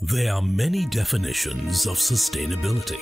There are many definitions of sustainability.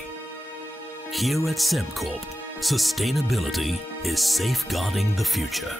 Here at Sembcorp, sustainability is safeguarding the future.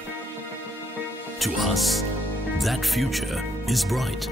To us, that future is bright.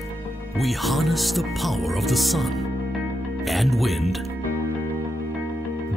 We harness the power of the sun and wind,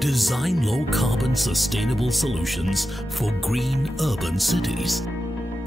design low carbon sustainable solutions for green urban cities,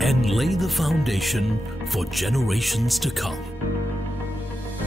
and lay the foundation for generations to come.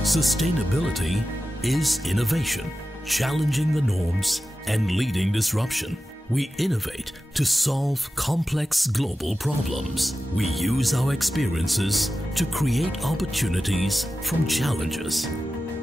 Sustainability is innovation, challenging the norms and leading disruption. We innovate to solve complex global problems. We use our experiences to create opportunities from challenges.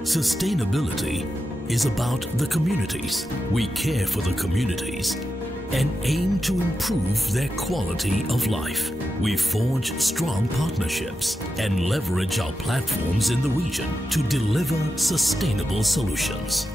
Sustainability is about the communities. We care for the communities and aim to improve their quality of life. We forge strong partnerships and leverage our platforms in the region to deliver sustainable solutions.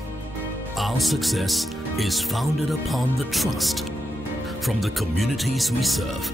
Our success is founded upon the trust from the communities we serve.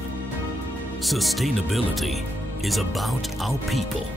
Sustainability is about our people.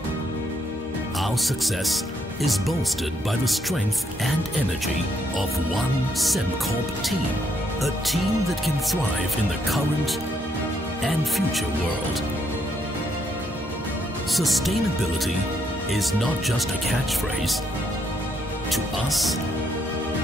Our success is bolstered by the strength and energy of one Sembcorp team a team that can thrive in the current and future world. Sustainability is not just a catchphrase. To us,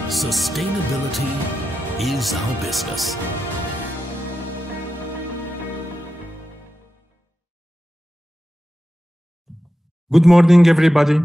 sustainability is our business. Good morning, everybody.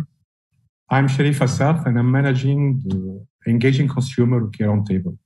I'm Sharif Assaf, and I'm managing the Engaging Consumer Care Roundtable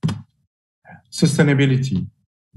sustainability,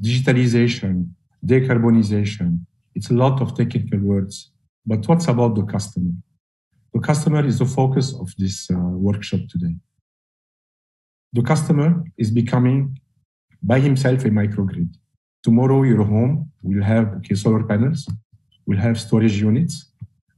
digitalization, decarbonization. It's a lot of technical words. But what's about the customer? The customer is the focus of this uh, workshop today. The customer is becoming by himself a microgrid. Tomorrow, your home will have okay, solar panels, will have storage units,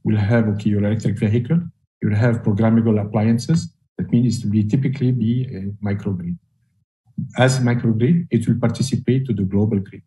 will have okay, your electric vehicle, you'll have programmable appliances. That means it will typically be a microgrid as microgrid, it will participate to the global grid.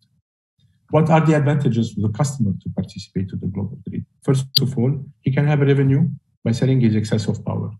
What are the advantages for the customer to participate to the global grid? First of all, he can have a revenue by selling his excess of power.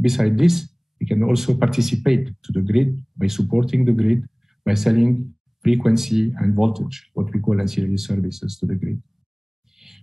Beside this, he can also participate to the grid by supporting the grid by selling frequency and voltage, what we call ancillary services to the grid.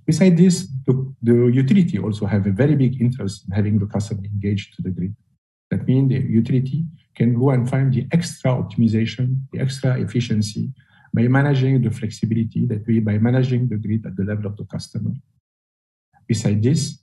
Beside this, the, the utility also have a very big interest in having the customer engaged to the grid. That means the utility can go and find the extra optimization, the extra efficiency by managing the flexibility that we, by managing the grid at the level of the customer. Beside this,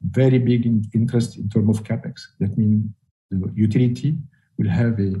very big interest in terms of capex. That means the utility will have a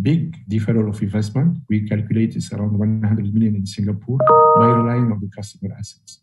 big deferral of investment. We calculate it's around 100 million in Singapore by relying on the customer assets.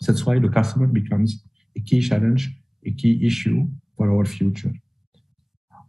That's why the customer becomes a key challenge, a key issue for our future.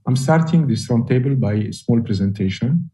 I'm starting this roundtable by a small presentation,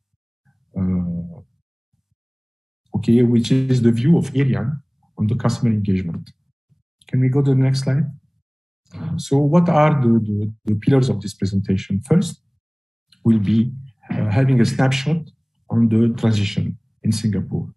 uh, okay, which is the view of ERI@N on the customer engagement. Can we go to the next slide? So what are the, the, the pillars of this presentation? First, will be uh, having a snapshot on the transition in Singapore.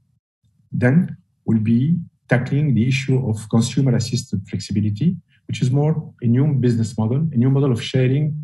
Then will be tackling the issue of consumer-assisted flexibility, which is more a new business model, a new model of sharing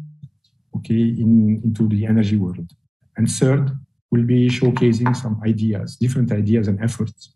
okay, in, into the energy world. And third, we'll be showcasing some ideas, different ideas and efforts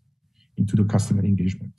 into the customer engagement.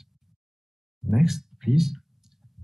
Next, please.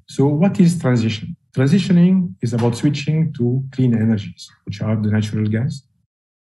So what is transition? Transitioning is about switching to clean energies, which are the natural gas,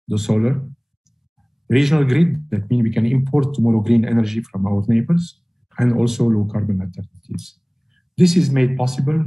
the solar, regional grid, that means we can import tomorrow green energy from our neighbors, and also low carbon alternatives. This is made possible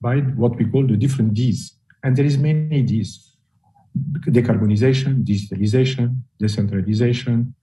by what we call the different Ds and there is many these Decarbonization, digitalization, decentralization,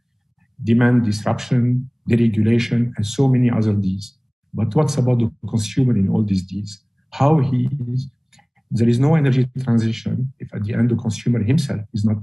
demand disruption, deregulation, and so many other Ds. But what's about the consumer in all these Ds? How he is, there is no energy transition if at the end the consumer himself is not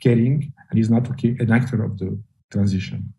caring and is not an actor of the transition.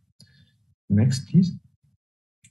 Next, please.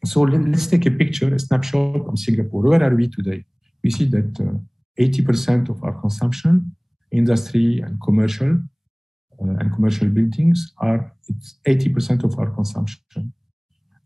So let's take a picture, a snapshot of Singapore. Where are we today? We see that uh, 80% of our consumption, industry and commercial, uh, and commercial buildings are it's 80% of our consumption.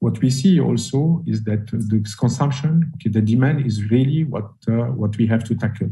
what we see also is that the consumption, okay, the demand is really what, uh, what we have to tackle.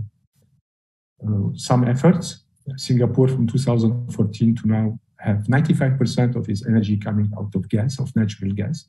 Uh, some efforts, Singapore from 2014 to now have 95% of its energy coming out of gas, of natural gas.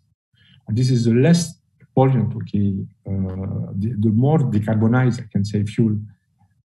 And this is the less pollutant, okay, uh, the, the, more decarbonized, I can say, fuel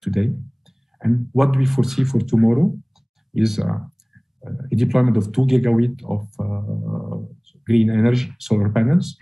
today. And what we foresee for tomorrow is uh, a deployment of 2 gigawatt of uh, green energy, solar panels,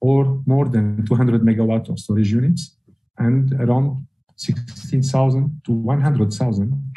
or more than 200 megawatt of storage units, and around 16,000 to 100,000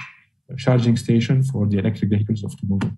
charging stations for the electric vehicles of tomorrow.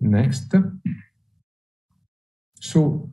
Next. So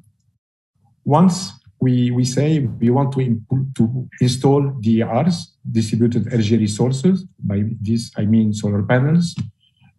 once we, we say we want to, to install DERs, distributed energy resources, by this I mean solar panels,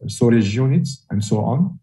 storage units, and so on,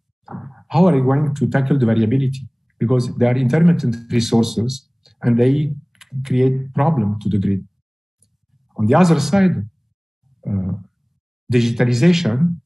how are we going to tackle the variability? Because they are intermittent resources and they create problem to the grid. On the other side, uh, digitalization,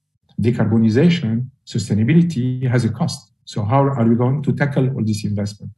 decarbonization, sustainability has a cost. So how are we going to tackle all this investment?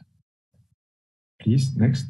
Please, next.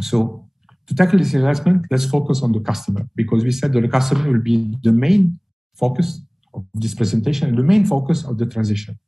So to tackle this investment, let's focus on the customer because we said that the customer will be the main focus of this presentation and the main focus of the transition.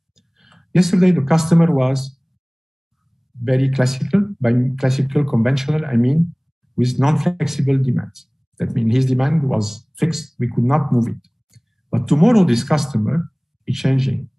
Yesterday, the customer was very classical. By classical, conventional, I mean with non-flexible demands. That means his demand was fixed. We could not move it. But tomorrow, this customer is changing.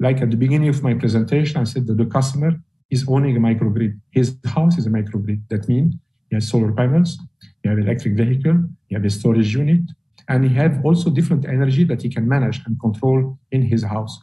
Like at the beginning of my presentation, I said that the customer is owning a microgrid. His house is a microgrid. That means he has solar panels, he have electric vehicle, he have a storage unit, and he have also different energy that he can manage and control in his house.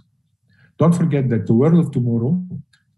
Don't forget that the world of tomorrow,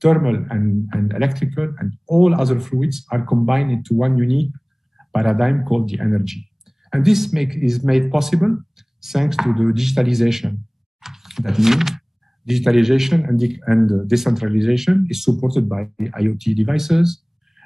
thermal and, and electrical and all other fluids are combined into one unique paradigm called the energy. And this make, is made possible thanks to the digitalization. That means digitalization and, de- and decentralization is supported by IoT devices,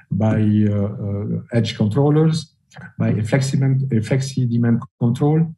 by uh, uh, edge controllers, by a flexi demand control.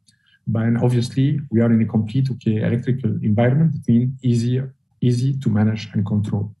But obviously, we are in a complete okay, electrical environment that means easy, easy to manage and control.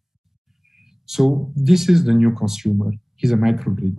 So this is the new consumer. He's a microgrid.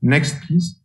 Next, please.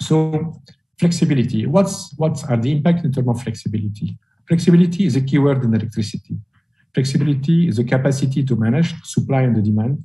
So flexibility. What's what are the impact in terms of flexibility? Flexibility is a keyword in electricity. Flexibility is the capacity to manage supply and the demand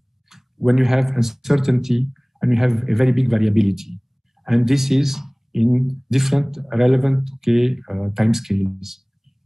when you have uncertainty and you have a very big variability. And this is in different relevant okay, uh, time scales.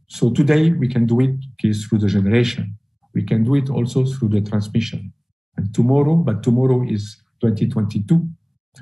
So today we can do it okay, through the generation. We can do it also through the transmission. And tomorrow, but tomorrow is 2022,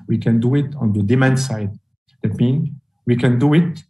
we can do it on the demand side. That means we can do it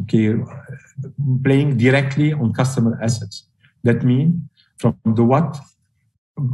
okay, playing directly on customer assets. That means from the what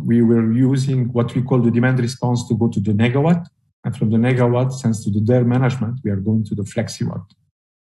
we were using what we call the demand response to go to the negawatt. And from the negawatt, thanks to the DER management, we are going to the flexiwatt.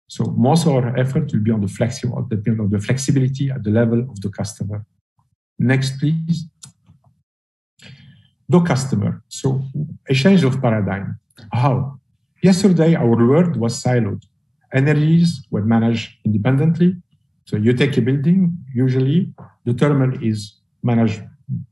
So most of our effort will be on the flexiwatt, depending on the flexibility at the level of the customer. Next, please. The customer. So a change of paradigm. How? Yesterday, our world was siloed. Energies were managed independently. So you take a building, usually the thermal is managed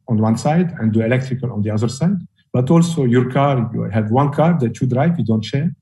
on one side and the electrical on the other side. But also your car, you have one car that you drive, you don't share.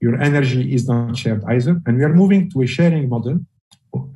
Your energy is not shared either. And we are moving to a sharing model,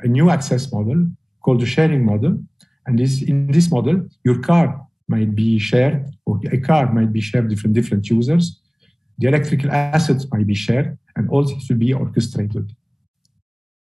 a new access model called the sharing model. And this, in this model, your car might be shared, or a car might be shared different different users. The electrical assets might be shared, and all this will be orchestrated.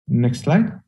Next slide.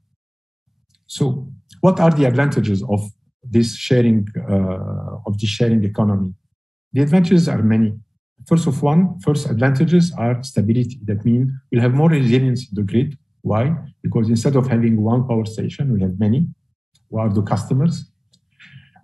So, what are the advantages of this sharing uh, of the sharing economy. The advantages are many. First of one, first advantages are stability. That means we'll have more resilience in the grid. Why? Because instead of having one power station, we have many, who are the customers.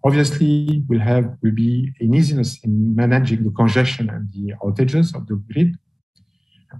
Obviously, we'll have will be an easiness in managing the congestion and the outages of the grid.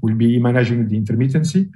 We'll be managing the intermittency.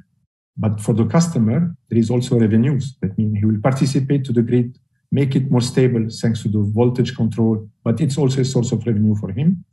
But for the customer, there is also revenues. That means he will participate to the grid make it more stable thanks to the voltage control, but it's also a source of revenue for him.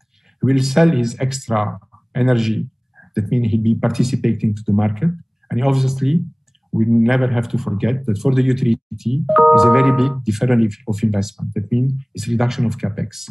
He will sell his extra energy. That means he'll be participating to the market. And obviously, we never have to forget that for the utility is a very big difference of investment. That means it's reduction of capex.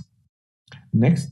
Next.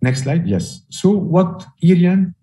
Next slide. Yes. So what ERI@N,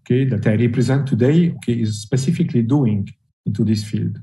okay, that I represent today, okay, is specifically doing into this field.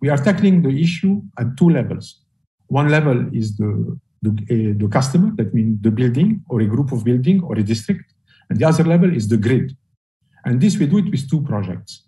We are tackling the issue at two levels. One level is the the, uh, the customer, that means the building or a group of building or a district, and the other level is the grid. And this we do it with two projects.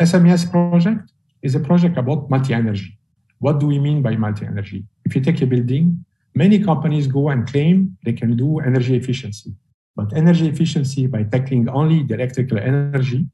SMES project is a project about multi-energy. What do we mean by multi-energy? If you take a building, Many companies go and claim they can do energy efficiency. But energy efficiency by tackling only the electrical energy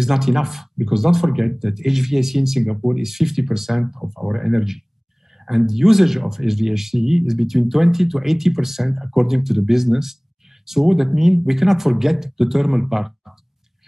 is not enough because don't forget that HVAC in Singapore is 50% of our energy. And usage of HVAC is between 20 to 80% according to the business. So that means we cannot forget the thermal part.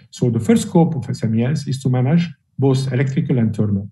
So the first scope of SMES is to manage both electrical and thermal.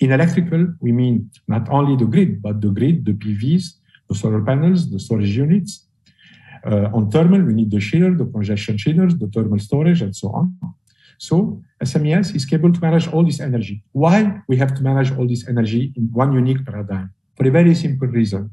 In electrical, we mean not only the grid, but the grid, the PVs, the solar panels, the storage units. Uh, on thermal, we need the chiller, the congestion chillers, the thermal storage, and so on. So SMES is capable to manage all this energy. Why we have to manage all this energy in one unique paradigm? For a very simple reason.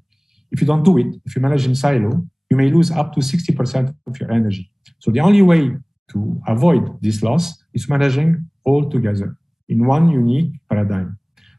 If you don't do it, if you manage in silo, you may lose up to 60% of your energy. So the only way to avoid this loss is managing all together in one unique paradigm.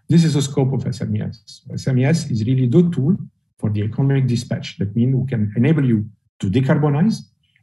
This is the scope of SMES. SMES is really the tool for the economic dispatch. That means we can enable you to decarbonize.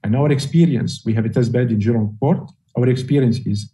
And our experience, we have a test bed in Jurong Port. Our experience is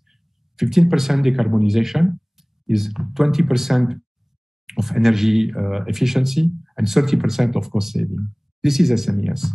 15% decarbonization is 20% of energy uh, efficiency and 30% of cost saving. This is SMES.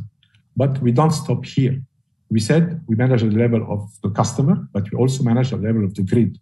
But we don't stop here. We said we manage the level of the customer, but we also manage the level of the grid.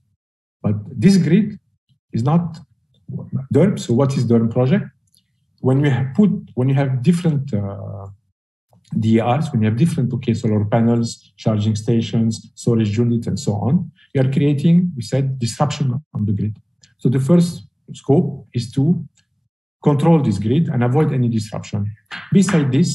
But this grid is not DERM. So what is DERM project? When you have put when you have different uh, when you have different okay solar panels, charging stations, storage units, and so on, you are creating, we said, disruption on the grid. So the first scope is to control this grid and avoid any disruption. Beside this,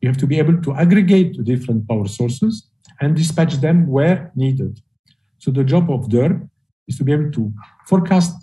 you have to be able to aggregate different power sources and dispatch them where needed. So the job of DERM is to be able to forecast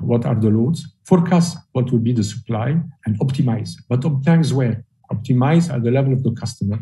what are the loads, forecast what will be the supply, and optimize. But optimize where? Optimize at the level of the customer.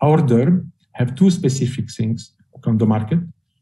Our DERM have two specific things on the market.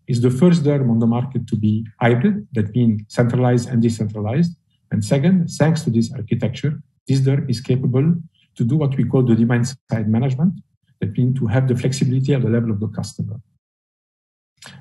Is the first DERM on the market to be hybrid, that means centralized and decentralized. And second, thanks to this architecture, this DERM is capable to do what we call the demand side management, that means to have the flexibility at the level of the customer.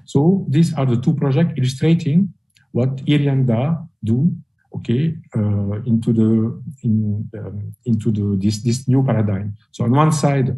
So these are the two projects illustrating what Irianda do, okay, uh, into the in, um, into the this this new paradigm. So on one side,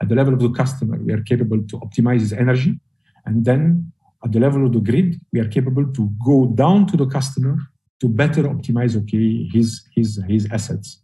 at the level of the customer, we are capable to optimize his energy, and then at the level of the grid, we are capable to go down to the customer to better optimize okay his his his assets.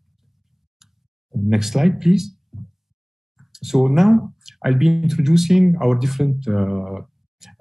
Next slide, please. So now I'll be introducing our different uh,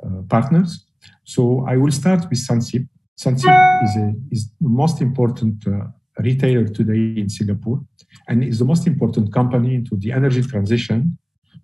uh, partners. So I will start with Sunseap. Sunseap is, a, is the most important uh, retailer today in Singapore and is the most important company into the energy transition.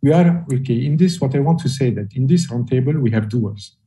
We are, okay, in this, what I want to say that in this roundtable, we have doers.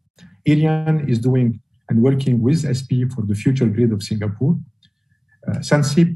ERI@N is doing and working with SP for the future grid of Singapore. Uh, Sunseap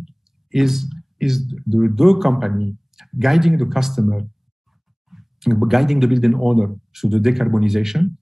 is, is the, the company guiding the customer, guiding the building owner through the decarbonization.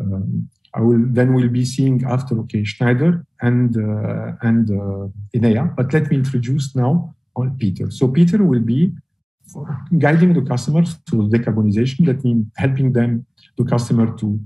Um, I will then we'll be seeing after okay Schneider and uh, and uh, Enea. But let me introduce now on Peter. So Peter will be guiding the customers to decarbonization. That means helping them, the customer, to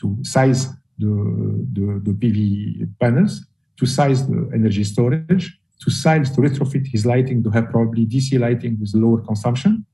to size the, the, the PV panels, to size the energy storage, to size to retrofit his lighting to have probably DC lighting with lower consumption,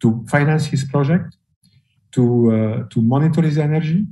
to finance his project, to uh, to monitor his energy,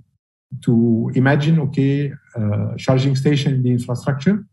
to imagine, okay, uh, charging station in the infrastructure.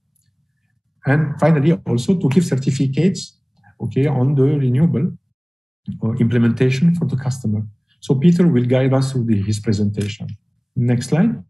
And finally, also to give certificates, okay, on the renewable uh, implementation for the customer. So Peter will guide us through the, his presentation. Next slide.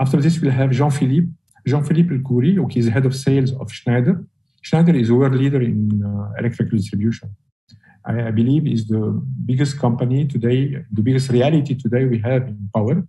After this, we'll have Jean-Philippe. Jean-Philippe El okay, is head of sales of Schneider. Schneider is world leader in uh, electrical distribution. I, I believe is the biggest company today, the biggest reality today we have in power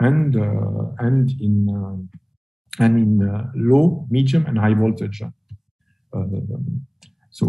and uh, and in uh, and in uh, low, medium, and high voltage. so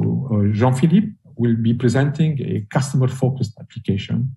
Jean-Philippe will be presenting a customer-focused application,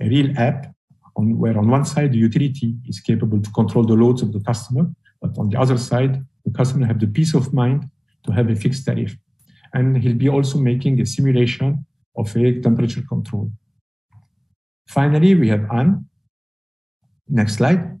a real app on where on one side the utility is capable to control the loads of the customer, but on the other side, the customer have the peace of mind to have a fixed tariff. And he'll be also making a simulation of a temperature control. Finally, we have Anne. Next slide.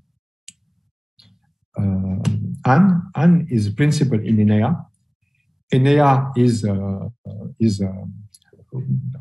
Uh, Anne, Anne is a principal in Enea. Enea is, uh, is uh,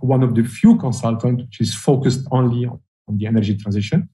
one of the few consultants which is focused only on the energy transition.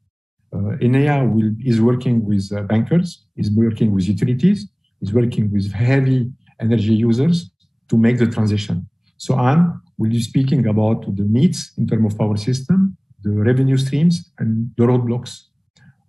Uh, Enea will, is working with uh, bankers, is working with utilities, is working with heavy energy users to make the transition. So Anne will be speaking about the needs in terms of power system, the revenue streams, and the roadblocks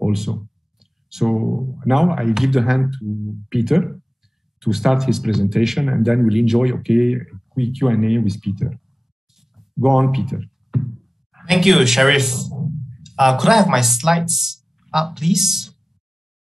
also. So now I give the hand to Peter to start his presentation, and then we'll enjoy, okay, a quick Q&A with Peter. Go on, Peter. Thank you, Sheriff. Uh, could I have my slides up, please?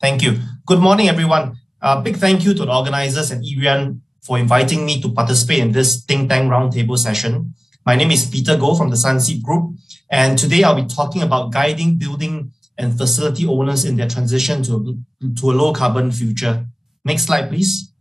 Thank you. Good morning, everyone. Uh, big thank you to the organizers and ERIAN for inviting me to participate in this think tank roundtable session. My name is Peter Goh from the Sunseap Group, and today I'll be talking about guiding building and facility owners in their transition to, to a low carbon future. Next slide, please.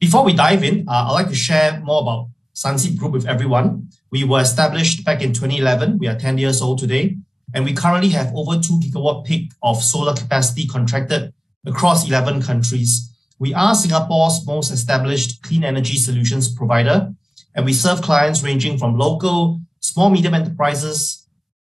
Before we dive in, uh, I'd like to share more about Sunseap Group with everyone. We were established back in 2011. We are 10 years old today, and we currently have over 2 gigawatt peak of solar capacity contracted across 11 countries. We are Singapore's most established clean energy solutions provider, and we serve clients ranging from local, small, medium enterprises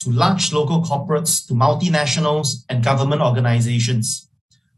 to large local corporates to multinationals and government organizations.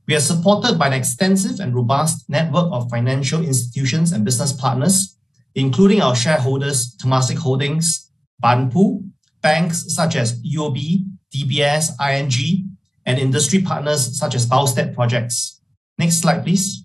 We are supported by an extensive and robust network of financial institutions and business partners including our shareholders, Temasek Holdings, Banpu, banks such as UOB, DBS, ING, and industry partners such as Boustead Projects. Next slide, please.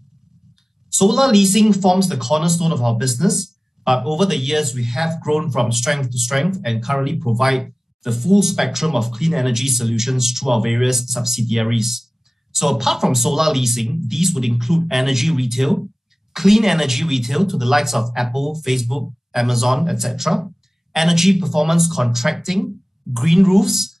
Solar leasing forms the cornerstone of our business, but over the years, we have grown from strength to strength and currently provide the full spectrum of clean energy solutions through our various subsidiaries. So apart from solar leasing, these would include energy retail, clean energy retail to the likes of Apple, Facebook, Amazon, etc., energy performance contracting, green roofs,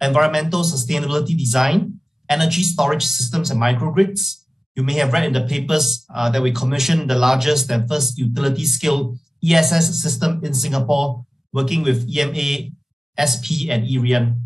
environmental sustainability design, energy storage systems and microgrids. You may have read in the papers uh, that we commissioned the largest and first utility scale ESS system in Singapore, working with EMA, SP, and ERIAN.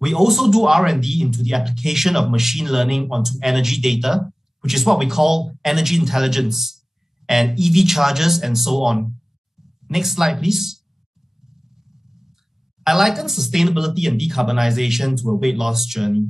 We also do R&D into the application of machine learning onto energy data which is what we call energy intelligence, and EV charges, and so on. Next slide, please. I liken sustainability and decarbonization to a weight loss journey.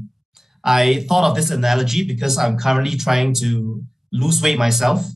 I thought of this analogy because I'm currently trying to lose weight myself.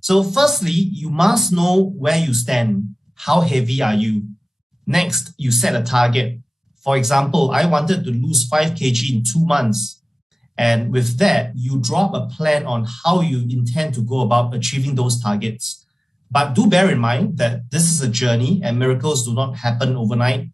So, firstly, you must know where you stand. How heavy are you? Next, you set a target. For example, I wanted to lose 5 kg in two months. And with that, you drop a plan on how you intend to go about achieving those targets. But do bear in mind that this is a journey and miracles do not happen overnight.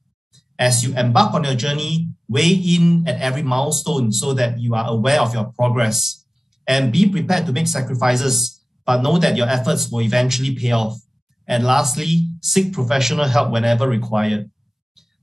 As you embark on your journey, weigh in at every milestone so that you are aware of your progress. And be prepared to make sacrifices, but know that your efforts will eventually pay off. And lastly, seek professional help whenever required.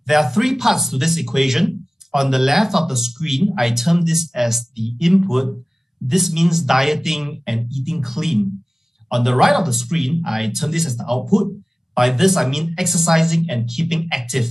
There are three parts to this equation on the left of the screen, I term this as the input. This means dieting and eating clean. On the right of the screen, I term this as the output. By this, I mean exercising and keeping active.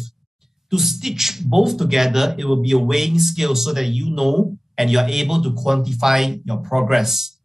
To stitch both together, it will be a weighing scale so that you know and you're able to quantify your progress.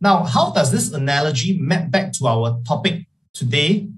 Now, how does this analogy map back to our topic today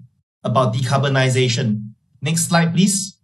about decarbonization? Next slide, please.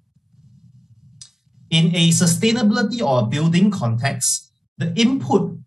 In a sustainability or building context, the input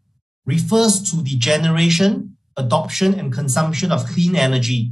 refers to the generation, adoption, and consumption of clean energy.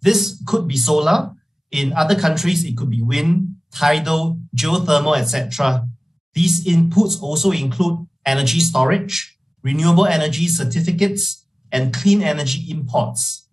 This could be solar. In other countries, it could be wind, tidal, geothermal, etc. These inputs also include energy storage, renewable energy certificates, and clean energy imports.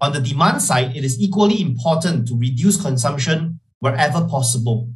On the demand side, it is equally important to reduce consumption wherever possible.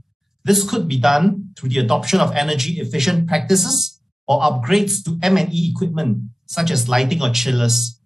This could be done through the adoption of energy efficient practices or upgrades to M&E equipment, such as lighting or chillers.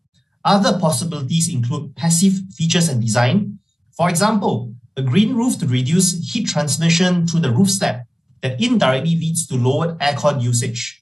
Other possibilities include passive features and design. For example, a green roof to reduce heat transmission through the roof slab that indirectly leads to lowered aircon usage.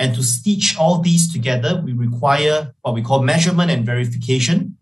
And to stitch all these together, we require what we call measurement and verification.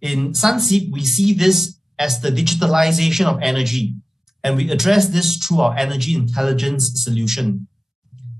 In Sunseap, we see this as the digitalization of energy, and we address this through our energy intelligence solution.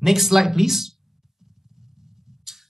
Next slide, please.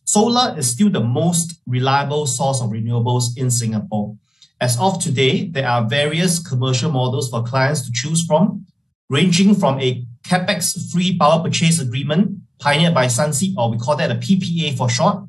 Solar is still the most reliable source of renewables in Singapore. As of today, there are various commercial models for clients to choose from, ranging from a capex free power purchase agreement pioneered by Sunseap, or we call that a PPA for short,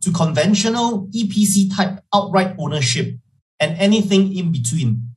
to conventional EPC type outright ownership and anything in between.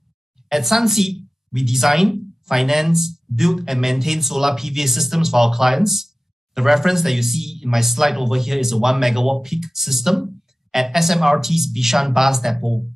At Sunseap, we design, finance, build, and maintain solar PV systems for our clients. The reference that you see in my slide over here is a one megawatt peak system at SMRT's Bishan Bus Depot.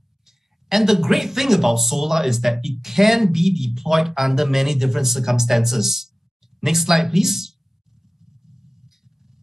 And the great thing about solar is that it can be deployed under many different circumstances. Next slide, please.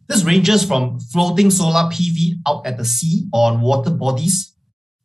This ranges from floating solar PV out at the sea or on water bodies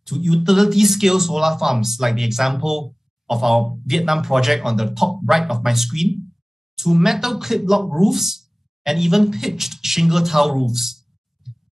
to utility scale solar farms, like the example of our Vietnam project on the top right of my screen, to metal clip lock roofs and even pitched shingle tile roofs.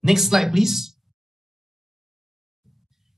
Next slide, please.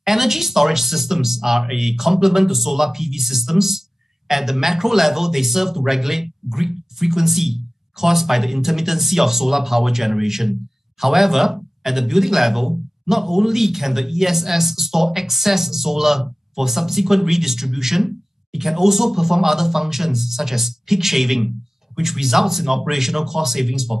Energy storage systems are a complement to solar PV systems. At the macro level, they serve to regulate grid frequency caused by the intermittency of solar power generation. However, at the building level, not only can the ESS store excess solar for subsequent redistribution, it can also perform other functions such as peak shaving, which results in operational cost savings for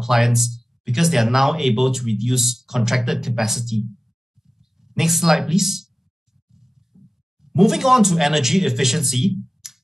clients because they are now able to reduce contracted capacity. Next slide, please. Moving on to energy efficiency,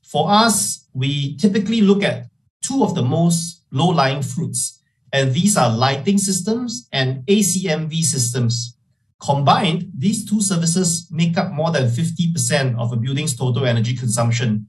for us, we typically look at two of the most low-lying fruits, and these are lighting systems and ACMV systems. Combined, these two services make up more than 50% of a building's total energy consumption.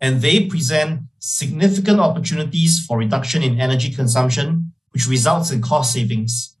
And they present significant opportunities for reduction in energy consumption, which results in cost savings.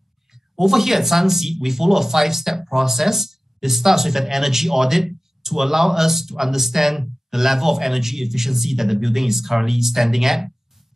Over here at Sunseap, we follow a five-step process. It starts with an energy audit to allow us to understand the level of energy efficiency that the building is currently standing at.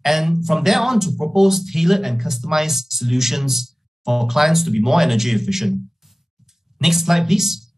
And from there on to propose tailored and customized solutions for clients to be more energy efficient. Next slide, please.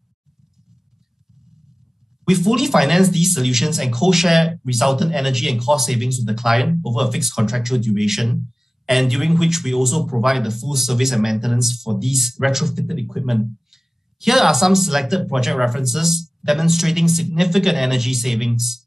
We fully finance these solutions and co-share resultant energy and cost savings with the client over a fixed contractual duration, and during which we also provide the full service and maintenance for these retrofitted equipment. Here are some selected project references demonstrating significant energy savings.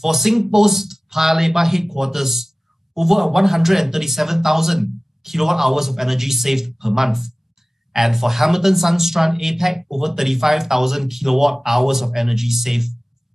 For SingPost Paya Lebar headquarters, over 137,000 kilowatt hours of energy saved per month. And for Hamilton Sundstrand APAC, over 35,000 kilowatt hours of energy saved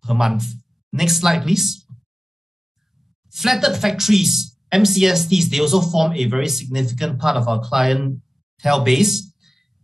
per month. Next slide, please. Flatted factories, MCSTs, they also form a very significant part of our clientele base.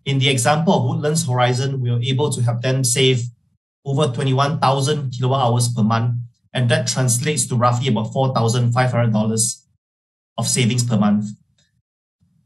In the example of Woodlands Horizon, we were able to help them save over 21,000 kilowatt hours per month, and that translates to roughly about $4,500 of savings per month.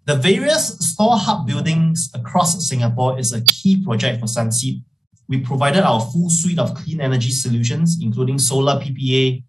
The various StorHub buildings across Singapore is a key project for Sunseap. We provided our full suite of clean energy solutions, including solar PPA,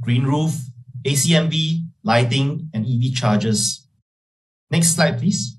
green roof, ACMV, lighting, and EV chargers. Next slide, please.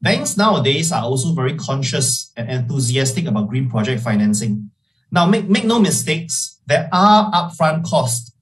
Banks nowadays are also very conscious and enthusiastic about green project financing. Now, make, make no mistakes, there are upfront costs,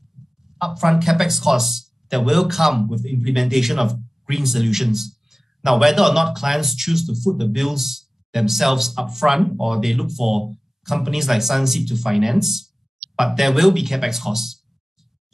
upfront capex costs that will come with the implementation of green solutions. Now, whether or not clients choose to foot the bills themselves upfront or they look for companies like Sunseap to finance, but there will be capex costs.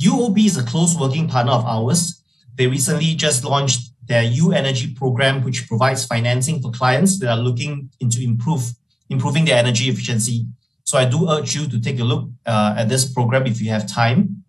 UOB is a close working partner of ours. They recently just launched their U Energy program, which provides financing for clients that are looking into improve improving their energy efficiency. So I do urge you to take a look uh, at this program if you have time.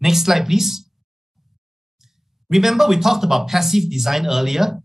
Next slide, please. Remember, we talked about passive design earlier.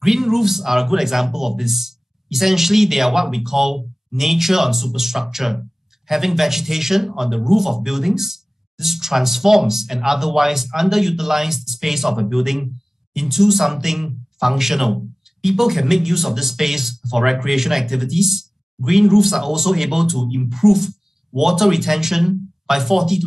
Green roofs are a good example of this. Essentially, they are what we call nature on superstructure, having vegetation on the roof of buildings this transforms an otherwise underutilized space of a building into something functional. People can make use of this space for recreational activities. Green roofs are also able to improve water retention by 40 to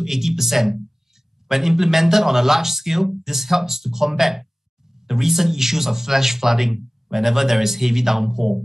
80%. When implemented on a large scale, this helps to combat the recent issues of flash flooding whenever there is heavy downpour.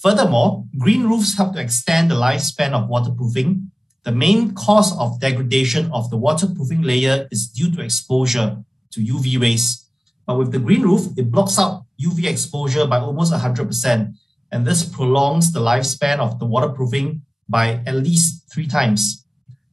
Furthermore, green roofs help to extend the lifespan of waterproofing. The main cause of degradation of the waterproofing layer is due to exposure to UV rays. But with the green roof, it blocks out UV exposure by almost 100%, and this prolongs the lifespan of the waterproofing by at least three times.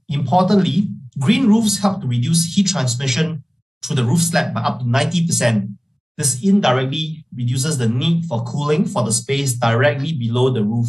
Importantly, green roofs help to reduce heat transmission through the roof slab by up to 90%. This indirectly reduces the need for cooling for the space directly below the roof.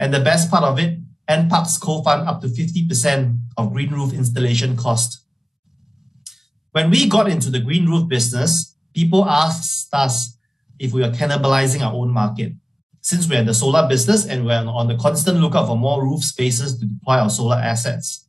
And the best part of it, NParks co-fund up to 50% of green roof installation cost. When we got into the green roof business, people asked us if we are cannibalizing our own market. Since we're in the solar business and we're on the constant lookout for more roof spaces to deploy our solar assets.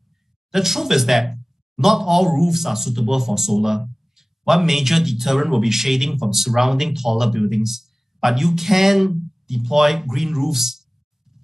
The truth is that not all roofs are suitable for solar. One major deterrent will be shading from surrounding taller buildings, but you can deploy green roofs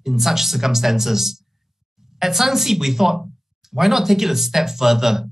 in such circumstances. At Sunseap, we thought, why not take it a step further?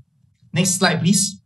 Next slide, please.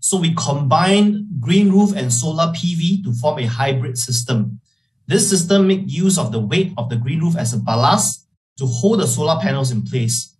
So we combined green roof and solar PV to form a hybrid system. This system makes use of the weight of the green roof as a ballast to hold the solar panels in place.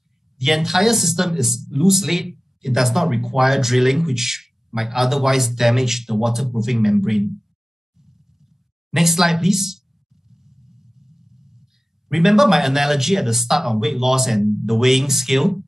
The entire system is loose laid it does not require drilling, which might otherwise damage the waterproofing membrane. Next slide, please. Remember my analogy at the start on weight loss and the weighing scale?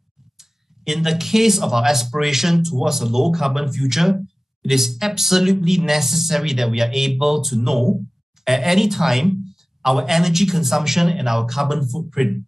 In the case of our aspiration towards a low carbon future, it is absolutely necessary that we are able to know at any time our energy consumption and our carbon footprint.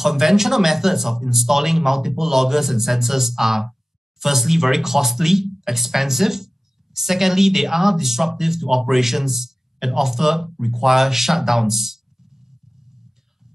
Conventional methods of installing multiple loggers and sensors are firstly, very costly, expensive. Secondly, they are disruptive to operations and often require shutdowns.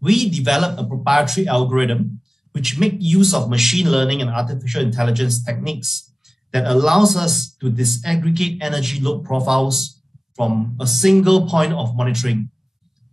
We developed a proprietary algorithm which make use of machine learning and artificial intelligence techniques that allows us to disaggregate energy load profiles from a single point of monitoring.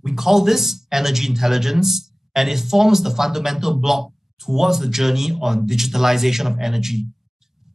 We call this energy intelligence, and it forms the fundamental block towards the journey on digitalization of energy.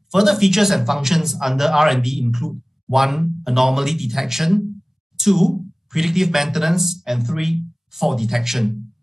Further features and functions under R&D include one, anomaly detection, two, predictive maintenance, and three, fault detection.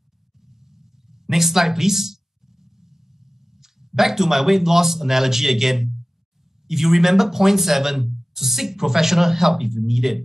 Next slide, please. Back to my weight loss analogy again. If you remember point seven, to seek professional help if you need it.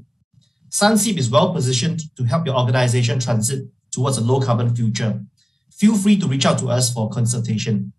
Sunseap is well positioned to help your organization transit towards a low carbon future. Feel free to reach out to us for consultation.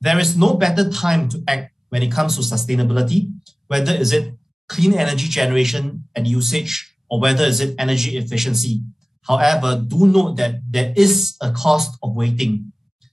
There is no better time to act when it comes to sustainability, whether is it clean energy generation and usage, or whether is it energy efficiency. However, do note that there is a cost of waiting.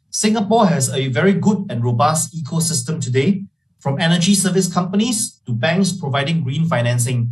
Singapore has a very good and robust ecosystem today, from energy service companies to banks providing green financing.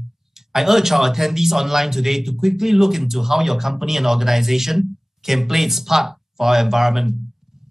I urge our attendees online today to quickly look into how your company and organization can play its part for our environment.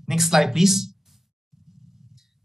Next slide, please.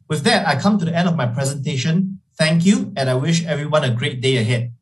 With that, I come to the end of my presentation. Thank you, and I wish everyone a great day ahead.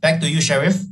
Back to you, Sheriff.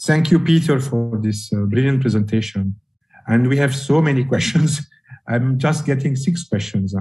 Thank you, Peter, for this uh, brilliant presentation. And we have so many questions. I'm just getting six questions.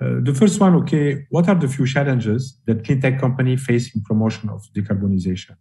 Uh, the first one, okay, what are the few challenges that clean tech company face in promotion of decarbonization?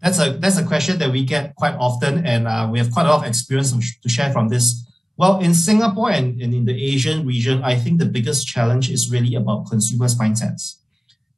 That's a that's a question that we get quite often, and uh, we have quite a lot of experience to share from this. Well, in Singapore and, and in the Asian region, I think the biggest challenge is really about consumers' mindsets.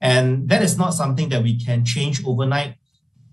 And that is not something that we can change overnight.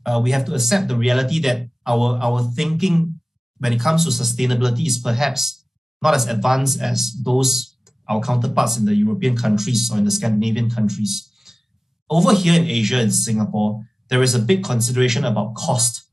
Uh, we have to accept the reality that our, our thinking when it comes to sustainability is perhaps not as advanced as those our counterparts in the European countries or in the Scandinavian countries. Over here in Asia, in Singapore, there is a big consideration about cost.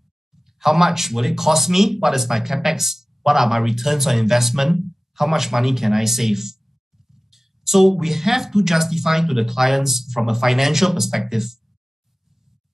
How much will it cost me? What is my capex? What are my returns on investment? How much money can I save? So we have to justify to the clients from a financial perspective.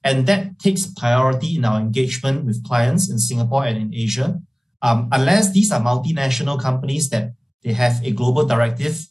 And that takes priority in our engagement with clients in Singapore and in Asia. Um, unless these are multinational companies that they have a global directive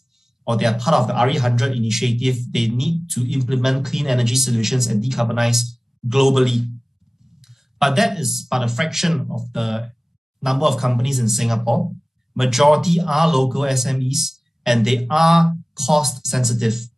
or they are part of the RE100 initiative, they need to implement clean energy solutions and decarbonize globally. But that is but a fraction of the number of companies in Singapore. Majority are local SMEs and they are cost sensitive.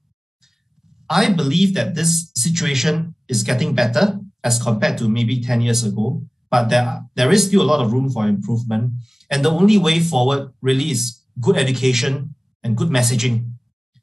I believe that this situation is getting better as compared to maybe 10 years ago, but there, there is still a lot of room for improvement. And the only way forward really is good education and good messaging.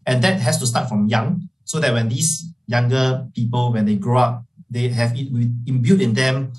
And that has to start from young, so that when these younger people, when they grow up, they have it imbued in them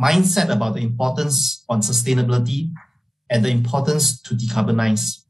mindset about the importance on sustainability and the importance to decarbonize.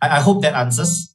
I, I hope that answers.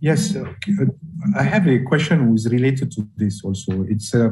Yes, uh, I have a question which is related to this also. It's uh,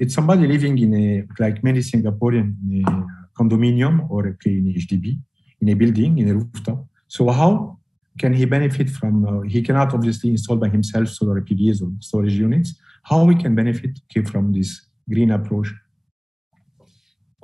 it's somebody living in a like many Singaporean in a condominium or a, in a HDB in a building in a rooftop. So how can he benefit from? Uh, he cannot obviously install by himself solar PVs or storage units. How we can benefit from this green approach?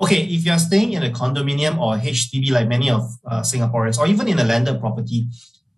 Okay, if you're staying in a condominium or HDB like many of uh, Singaporeans, or even in a landed property,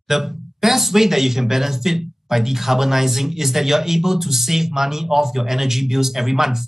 the best way that you can benefit by decarbonizing is that you're able to save money off your energy bills every month.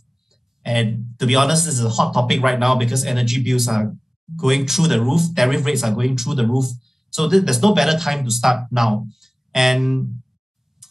And to be honest, this is a hot topic right now because energy bills are going through the roof, tariff rates are going through the roof. So th- there's no better time to start now. And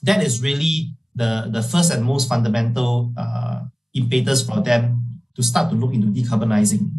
that is really the, the first and most fundamental uh, impetus for them to start to look into decarbonizing.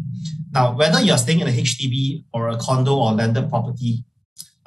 Now, whether you're staying in a HDB or a condo or landed property,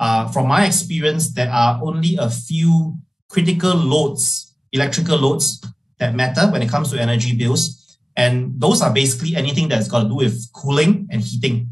uh, from my experience, there are only a few critical loads, electrical loads that matter when it comes to energy bills. And those are basically anything that's got to do with cooling and heating,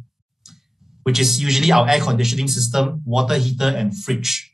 which is usually our air conditioning system, water heater, and fridge.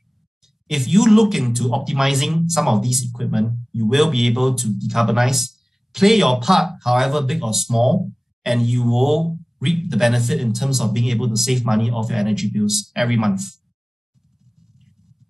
If you look into optimizing some of these equipment, you will be able to decarbonize play your part, however big or small, and you will reap the benefit in terms of being able to save money off your energy bills every month.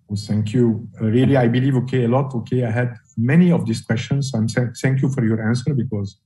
Well, thank you. Uh, really, I believe, okay, a lot. Okay, I had many of these questions. And thank you for your answer because,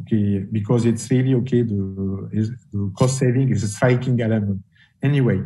okay, because it's really, okay, the, is, the cost saving is a striking element. Anyway,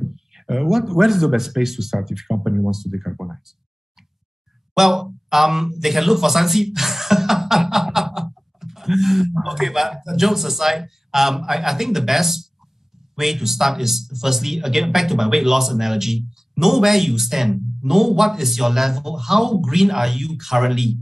uh, what, where is the best place to start if a company wants to decarbonize? Well, um, they can look for Sunseap. okay, but jokes aside, um, I, I think the best way to start is firstly, again, back to my weight loss analogy. Know where you stand. Know what is your level. How green are you currently?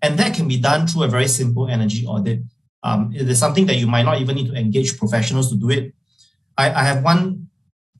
And that can be done through a very simple energy audit. Um, it is something that you might not even need to engage professionals to do it. I, I have one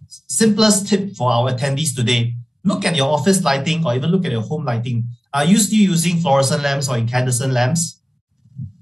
simplest tip for our attendees today. Look at your office lighting or even look at your home lighting. Are you still using fluorescent lamps or incandescent lamps?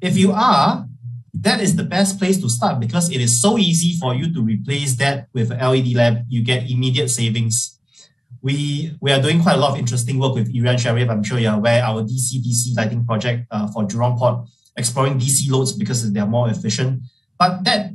If you are, that is the best place to start because it is so easy for you to replace that with LED lamp. You get immediate savings. We, we are doing quite a lot of interesting work with ERI@N Sharif. I'm sure you're aware, our DC DC lighting project uh, for Jurong Port, exploring DC loads because they're more efficient. But that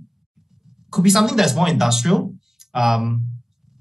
could be something that's more industrial. Um,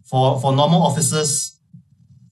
for, for normal offices,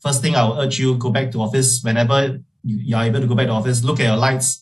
first thing I will urge you, go back to office whenever you are able to go back to office, look at your lights.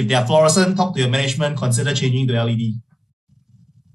If they are fluorescent, talk to your management, consider changing to LED.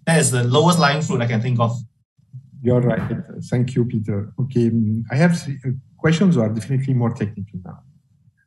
That is the lowest lying fruit I can think of. You're right. Thank you, Peter. Okay, I have uh, questions are definitely more technical now.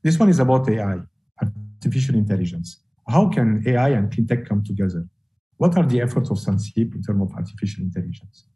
This one is about AI, artificial intelligence. How can AI and cleantech come together? What are the efforts of Sunseap in terms of artificial intelligence?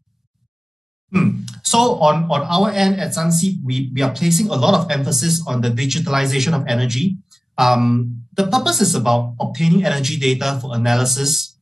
Hmm. So on, on our end at Sunseap, we, we are placing a lot of emphasis on the digitalization of energy. Um, the purpose is about obtaining energy data for analysis,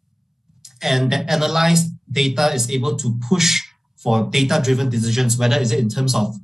and the analyzed data is able to push for data-driven decisions, whether is it in terms of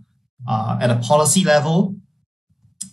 uh, at a policy level,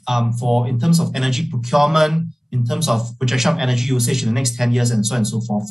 um, for in terms of energy procurement, in terms of projection of energy usage in the next 10 years, and so on and so forth.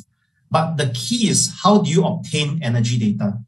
But the key is how do you obtain energy data?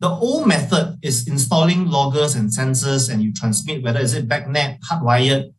The old method is installing loggers and sensors and you transmit whether is it BACnet, hardwired.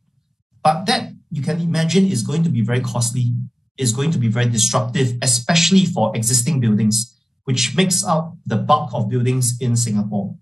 But that you can imagine is going to be very costly, is going to be very disruptive, especially for existing buildings, which makes up the bulk of buildings in Singapore.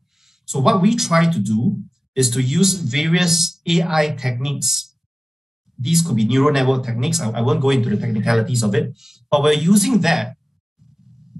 So what we try to do is to use various AI techniques. These could be neural network techniques. I, I won't go into the technicalities of it, but we're using that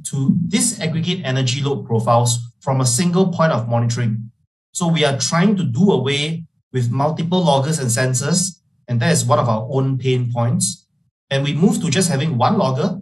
to disaggregate energy load profiles from a single point of monitoring. So we are trying to do away with multiple loggers and sensors, and that is one of our own pain points. And we move to just having one logger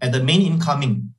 at the main incoming.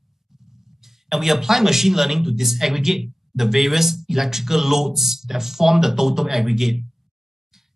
And we apply machine learning to disaggregate the various electrical loads that form the total aggregate.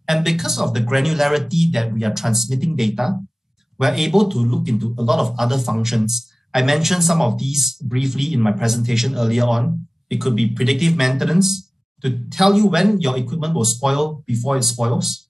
And because of the granularity that we are transmitting data, we're able to look into a lot of other functions. I mentioned some of these briefly in my presentation earlier on. It could be predictive maintenance to tell you when your equipment will spoil before it spoils.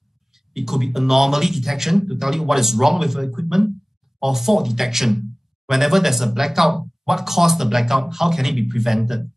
It could be anomaly detection to tell you what is wrong with the equipment or fault detection. Whenever there's a blackout, what caused the blackout? How can it be prevented?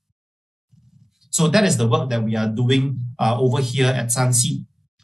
So that is the work that we are doing uh, over here at Sunseap,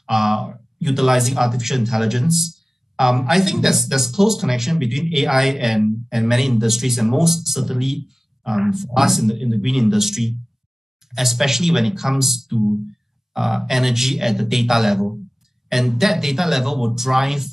uh, utilizing artificial intelligence. Um, I think there's there's close connection between AI and, and many industries, and most certainly um, for us in the in the green industry, especially when it comes to uh, energy at the data level. And that data level will drive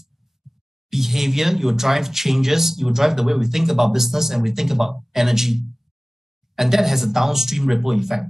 behavior, it will drive changes, it will drive the way we think about business and we think about energy. And that has a downstream ripple effect.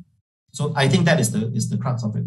So I think that is the is the crux of it.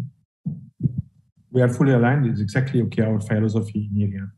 We are fully aligned. It's exactly okay our philosophy in here.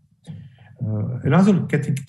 Uh, another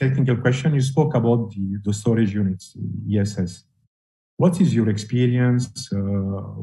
technical question. You spoke about the, the storage units, ESS. What is your experience? Uh,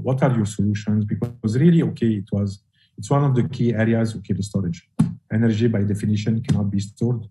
what are your solutions? Because really, okay, it was it's one of the key areas. Okay, the storage energy by definition cannot be stored.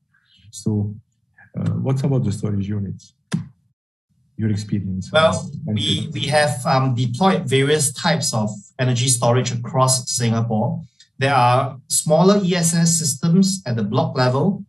So, uh, what's about the storage units? your experience? Well, we, we have um, deployed various types of energy storage across Singapore. There are smaller ESS systems at the block level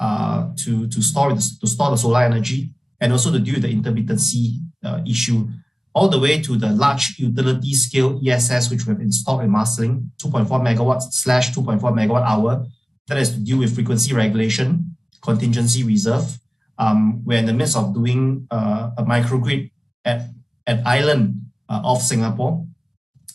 uh, to, to, store the, to store the solar energy and also to deal with the intermittency uh, issue, all the way to the large utility scale ESS, which we have installed in Marsiling, 2.4 megawatts slash 2.4 megawatt hour. That is to deal with frequency regulation, contingency reserve, um, we're in the midst of doing uh, a microgrid at, at island uh, of Singapore.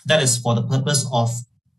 That is for the purpose of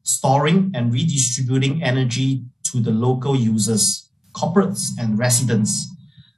storing and redistributing energy to the local users, corporates and residents.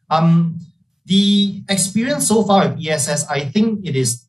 Um, the experience so far with ESS, I think it is,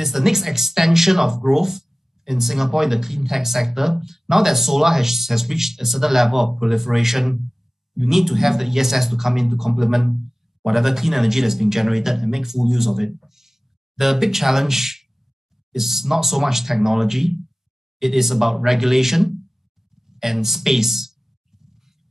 is the next extension of growth in Singapore in the clean tech sector. Now that solar has, has reached a certain level of proliferation you need to have the ESS to come in to complement whatever clean energy that's being generated and make full use of it. The big challenge is not so much technology, it is about regulation and space.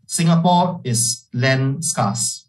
Singapore is land scarce.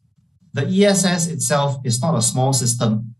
The ESS itself is not a small system.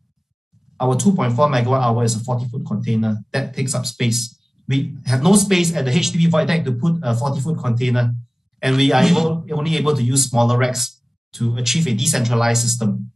Our 2.4 megawatt hour is a 40 foot container that takes up space. We have no space at the HDB void deck to put a 40 foot container and we are able, only able to use smaller racks to achieve a decentralized system.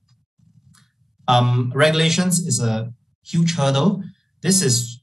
Um, regulations is a huge hurdle. This is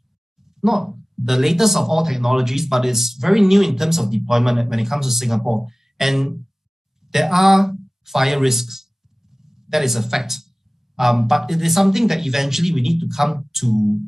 not the latest of all technologies, but it's very new in terms of deployment when it comes to Singapore. And there are fire risks. That is a fact. Um, but it is something that eventually we need to come to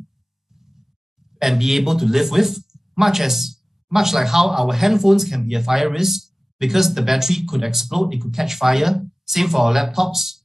and be able to live with, much as much like how our handphones can be a fire risk because the battery could explode, it could catch fire. Same for our laptops.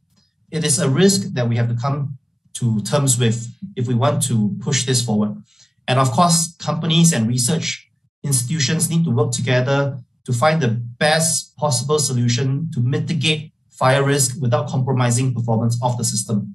It is a risk that we have to come to terms with if we want to push this forward. And of course, companies and research institutions need to work together to find the best possible solution to mitigate fire risk without compromising performance of the system.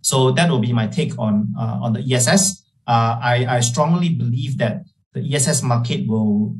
So that will be my take on, uh, on the ESS. Uh, I, I strongly believe that the ESS market will,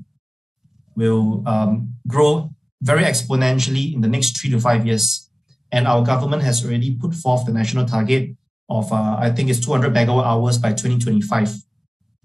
will um, grow very exponentially in the next three to five years. And our government has already put forth the national target of, uh, I think it's 200 megawatt hours by 2025.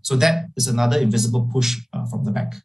So that is another invisible push uh, from the back.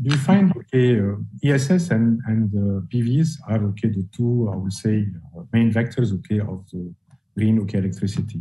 Do you find, okay, uh, ESS and, and uh, PVs are, okay, the two, I would say, uh, main vectors, okay, of the green, okay, electricity.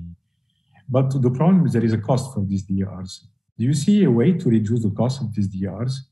But the problem is there is a cost for these DRs. Do you see a way to reduce the cost of these DRs,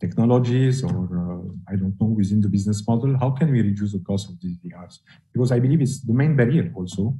technologies, or uh, I don't know, within the business model? How can we reduce the cost of these DRs? Because I believe it's the main barrier also.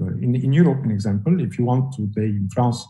Uh, in, in Europe, an example, if you want to, say in France,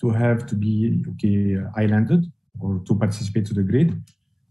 to have to be okay islanded or to participate to the grid.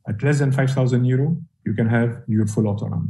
At less than 5,000 euro, you can have your full autonomy.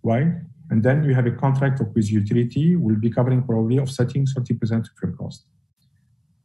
Why? And then you have a contract with utility will be covering probably offsetting 30% of your cost.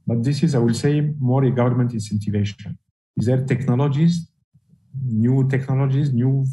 But this is, I will say, more a government incentivization. Is there technologies, new technologies, new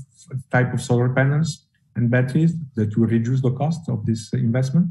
type of solar panels and batteries that will reduce the cost of this investment?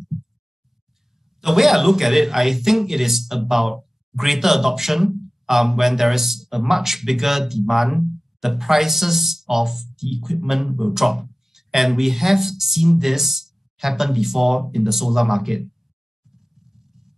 The way I look at it, I think it is about greater adoption. Um, when there is a much bigger demand, the prices of the equipment will drop. And we have seen this happen before in the solar market.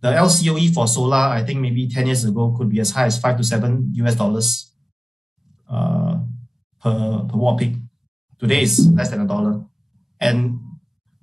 The LCOE for solar, I think maybe 10 years ago, could be as high as five to seven US dollars uh, per, per watt peak. Today is less than a dollar. And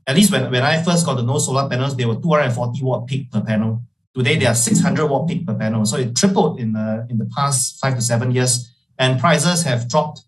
at least when, when I first got the no solar panels, they were 240 watt peak per panel. Today they are 600 watt peak per panel. So it tripled in the, in the past five to seven years. And prices have dropped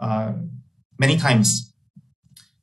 uh, many times.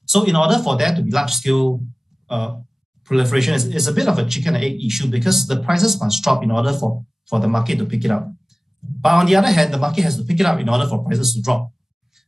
So in order for there to be large scale uh, proliferation, it's, it's, a bit of a chicken and egg issue because the prices must drop in order for, for the market to pick it up. But on the other hand, the market has to pick it up in order for prices to drop.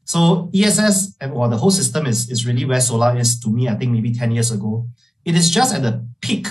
So ESS or the whole system is, is really where solar is to me, I think maybe 10 years ago. It is just at the peak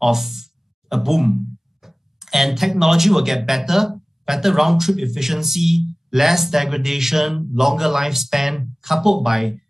of a boom. And technology will get better, better round trip efficiency, less degradation, longer lifespan, coupled by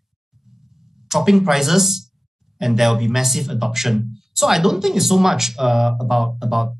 dropping prices, and there will be massive adoption. So I don't think it's so much uh, about, about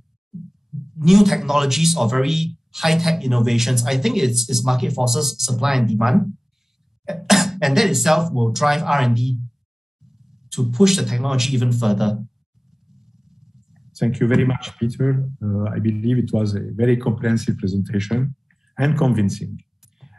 new technologies or very high-tech innovations. I think it's, it's market forces, supply and demand. and that itself will drive R&D to push the technology even further. Thank you very much, Peter. Uh, I believe it was a very comprehensive presentation and convincing.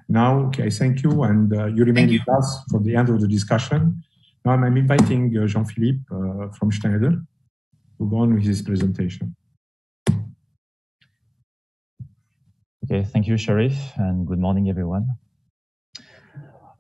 Now, okay, I thank you, and uh, you remain with us for the end of the discussion. Now I'm inviting uh, Jean-Philippe uh, from Schneider to go on with his presentation. Okay, thank you, Sharif, and good morning, everyone.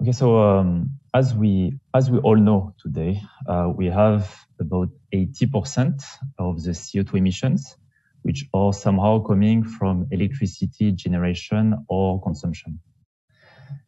Okay, so um, as we as we all know today, uh, we have about 80% of the CO2 emissions, which are somehow coming from electricity generation or consumption.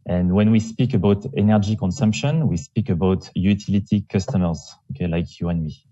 And when we speak about energy consumption, we speak about utility customers, okay, like you and me.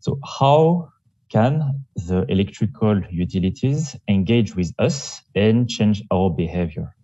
So how can the electrical utilities engage with us and change our behavior?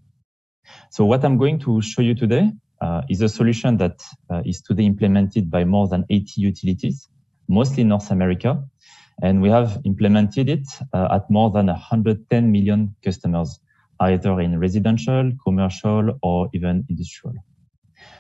So what I'm going to show you today uh, is a solution that uh, is today implemented by more than 80 utilities, mostly North America. And we have implemented it uh, at more than 110 million customers either in residential, commercial, or even industrial.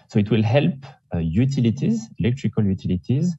So it will help uh, utilities, electrical utilities,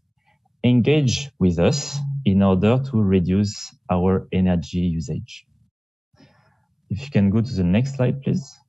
engage with us in order to reduce our energy usage. If you can go to the next slide, please.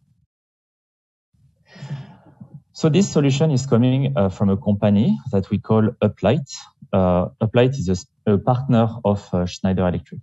So this solution is coming uh, from a company that we call Uplight. Uh, Uplight is a, a partner of uh, Schneider Electric.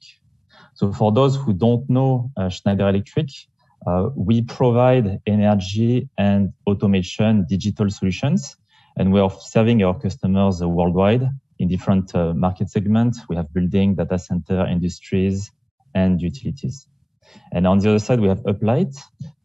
So for those who don't know uh, Schneider Electric, uh, we provide energy and automation digital solutions, and we are serving our customers worldwide in different uh, market segments. We have building, data center, industries, and utilities. And on the other side, we have Uplight,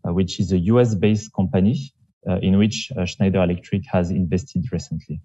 uh, which is a US-based company uh, in which uh, Schneider Electric has invested recently.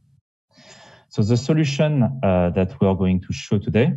So the solution uh, that we are going to show today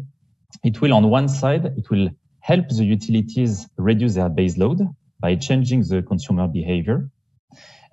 it will, on one side, it will help the utilities reduce their base load by changing the consumer behavior.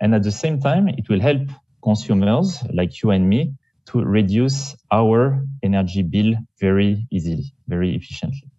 And at the same time, it will help consumers like you and me to reduce our energy bill very easily, very efficiently.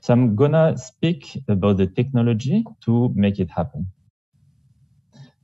So I'm gonna speak about the technology to make it happen.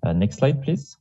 Uh, next slide, please.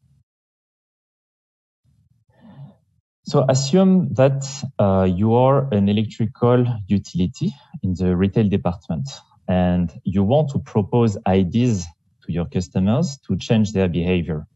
So assume that uh, you are an electrical utility in the retail department and you want to propose ideas to your customers to change their behavior.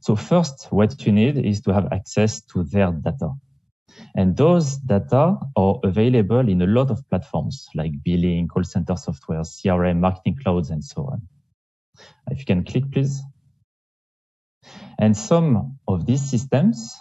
So first, what you need is to have access to their data. And those data are available in a lot of platforms like billing, call center software, CRM, marketing clouds, and so on. If you can click, please. And some of these systems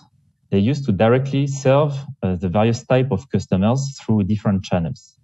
they used to directly serve uh, the various type of customers through different channels.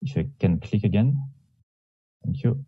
If I can click again. Thank you.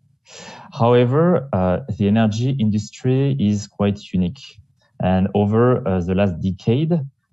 However, uh, the energy industry is quite unique. And over uh, the last decade,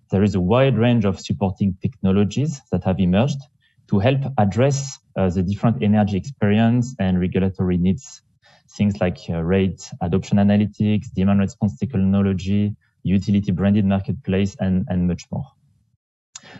there is a wide range of supporting technologies that have emerged to help address uh, the different energy experience and regulatory needs. Things like uh, rate adoption analytics, demand response technology, utility branded marketplace, and, and much more.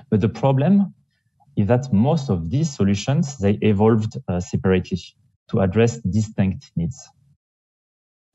But the problem is that most of these solutions, they evolved uh, separately to address distinct needs.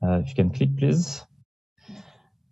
Uh, if you can click, please.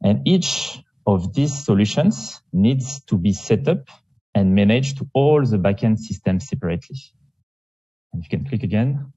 And each of these solutions needs to be set up and managed to all the backend systems separately. And you can click again.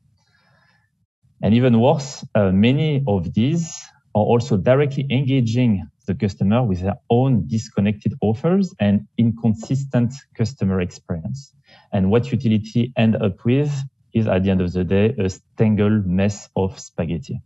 And even worse, uh, many of these are also directly engaging the customer with their own disconnected offers and inconsistent customer experience. And what utility end up with is at the end of the day, a tangled mess of spaghetti.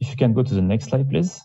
If you can go to the next slide, please.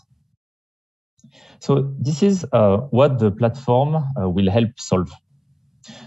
So this is uh, what the platform uh, will help solve.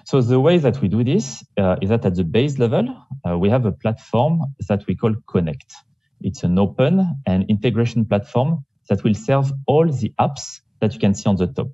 So the way that we do this uh, is that at the base level, uh, we have a platform that we call Connect. It's an open and integration platform that will serve all the apps that you can see on the top.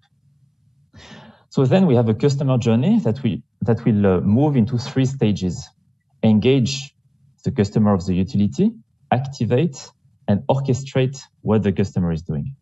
So then we have a customer journey that we that will uh, move into three stages: engage the customer of the utility, activate, and orchestrate what the customer is doing.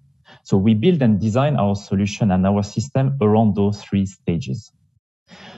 So we build and design our solution and our system around those three stages.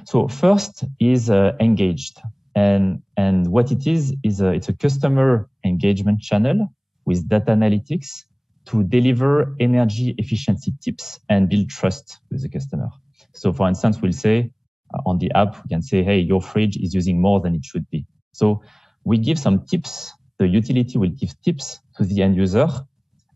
So first is uh, engaged. And, and what it is, is a, it's a customer engagement channel with data analytics to deliver energy efficiency tips and build trust with the customer. So for instance, we'll say uh, on the app, we can say, hey, your fridge is using more than it should be. So we give some tips. The utility will give tips to the end user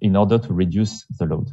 in order to reduce the load.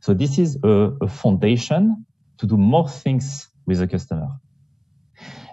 So this is a, a foundation to do more things with the customer.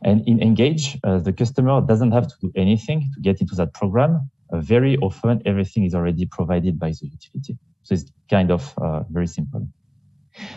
And in Engage, uh, the customer doesn't have to do anything to get into that program. Uh, very often, everything is already provided by the utility. So it's kind of uh, very simple.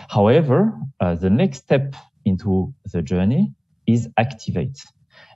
However, uh, the next step into the journey is activate.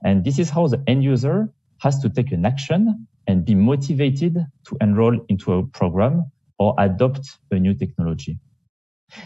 And this is how the end user has to take an action and be motivated to enroll into a program or adopt a new technology.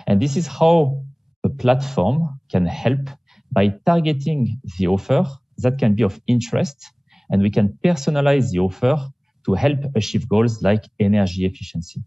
And this is how a platform can help by targeting the offer that can be of interest and we can personalize the offer to help achieve goals like energy efficiency.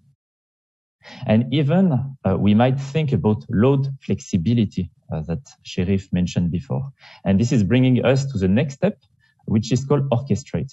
And even uh, we might think about load flexibility uh, that Sharif mentioned before. And this is bringing us to the next step, which is called orchestrate.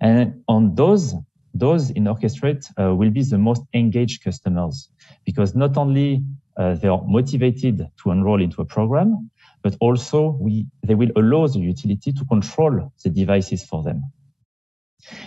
And on those, those in Orchestrate uh, will be the most engaged customers because not only uh, they are motivated to enroll into a program, but also we, they will allow the utility to control the devices for them.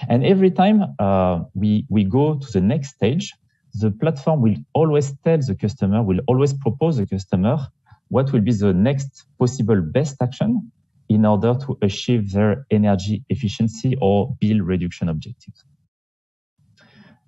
And every time uh, we, we go to the next stage, the platform will always tell the customer, will always propose the customer what will be the next possible best action in order to achieve their energy efficiency or bill reduction objectives.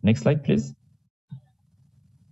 Next slide, please.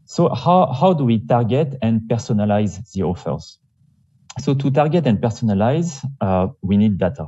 So how, how do we target and personalize the offers? So to target and personalize, uh, we need data.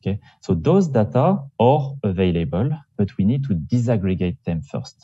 Okay, so those data are available, but we need to disaggregate them first.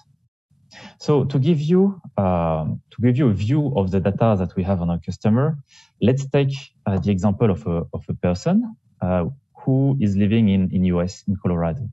So to give you um, to give you a view of the data that we have on our customer, let's take uh, the example of a of a person uh, who is living in in US in Colorado.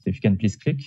So if you can please click.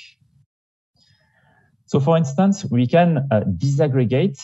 So for instance, we can uh, disaggregate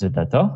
the data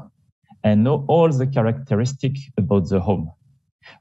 and know all the characteristics about the home.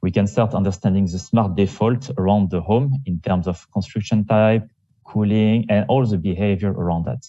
We can start understanding the smart default around the home in terms of construction type, cooling, and all the behavior around that.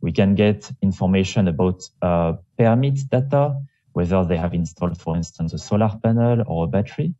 We can get information about uh, permit data, whether they have installed, for instance, a solar panel or a battery.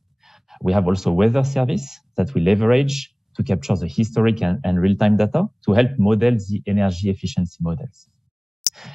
We have also weather service that we leverage to capture the historic and, and real-time data to help model the energy efficiency models.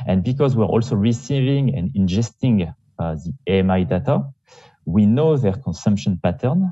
And because we're also receiving and ingesting uh, the AMI data, we know their consumption pattern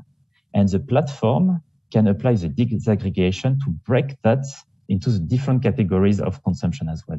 and the platform can apply the disaggregation to break that into the different categories of consumption as well.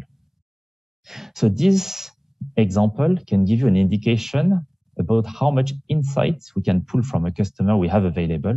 So this example can give you an indication about how much insights we can pull from a customer we have available.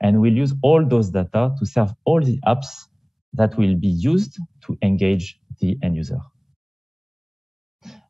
And we'll use all those data to serve all the apps that will be used to engage the end user.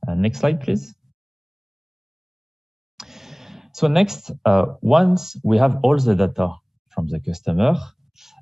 Uh, next slide, please. So next, uh, once we have all the data from the customer,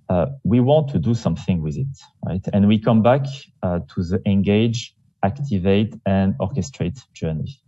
uh, we want to do something with it, right? And we come back uh, to the engage, activate, and orchestrate journey.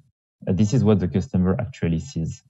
Uh, this is what the customer actually sees.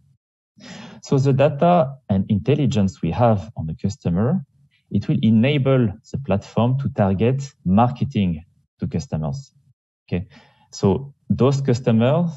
So the data and intelligence we have on the customer, it will enable the platform to target marketing to customers. Okay, so those customers,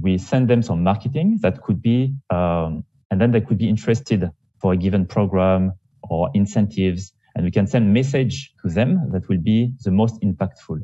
we send them some marketing that could be, um, and then they could be interested for a given program or incentives, and we can send message to them that will be the most impactful.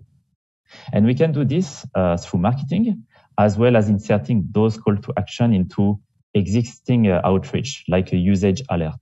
And we can do this uh, through marketing, as well as inserting those call to action into existing uh, outreach, like a usage alert.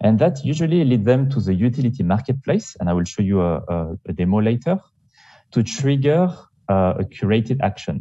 And that usually leads them to the utility marketplace, and I will show you a, a, a demo later, to trigger uh, a curated action.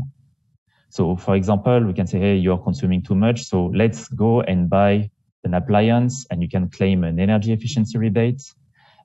So for example, we can say, hey, you're consuming too much, so let's go and buy an appliance and you can claim an energy efficiency rebate.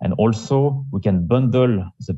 And also we can bundle the,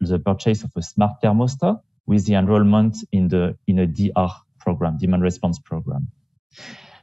the purchase of a smart thermostat with the enrollment in the in a DR program, demand response program.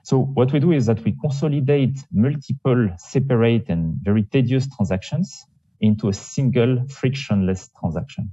So what we do is that we consolidate multiple separate and very tedious transactions into a single frictionless transaction.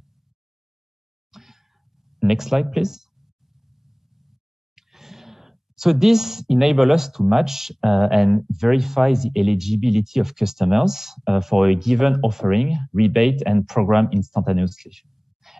Next slide, please. So this enables us to match uh, and verify the eligibility of customers uh, for a given offering, rebate, and program instantaneously.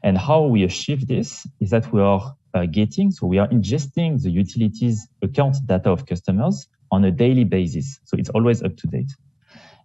And how we achieve this is that we are uh, getting, so we are ingesting the utilities account data of customers on a daily basis. So it's always up to date.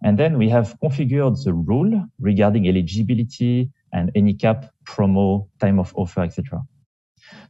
And then we have configured the rule regarding eligibility and any cap, promo, time of offer, etc.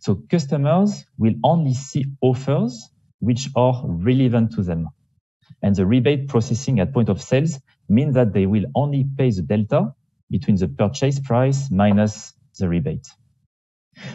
So customers will only see offers which are relevant to them. And the rebate processing at point of sales means that they will only pay the delta between the purchase price minus the rebate.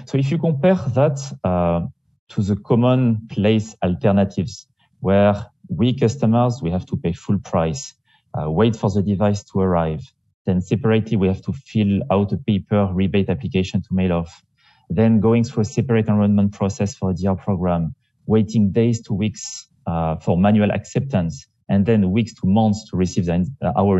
So if you compare that uh, to the commonplace alternatives where we customers, we have to pay full price, uh, wait for the device to arrive, then separately we have to fill out a paper rebate application to mail off, then going through a separate enrollment process for a DR program, waiting days to weeks uh, for manual acceptance, and then weeks to months to receive the, uh, our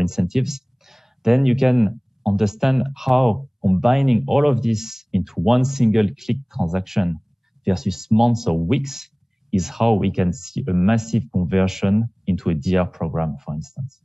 incentives, then you can understand how combining all of this into one single click transaction versus months or weeks is how we can see a massive conversion into a DR program, for instance.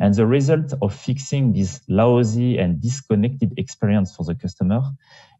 And the result of fixing this lousy and disconnected experience for the customer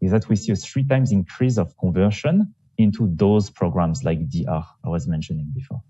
is that we see a three times increase of conversion into those programs like DR I was mentioning before.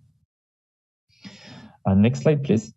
Uh, next slide, please.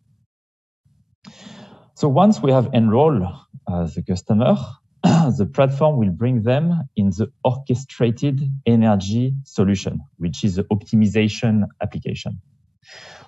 So once we have enrolled uh, the customer, the platform will bring them in the orchestrated energy solution, which is the optimization application.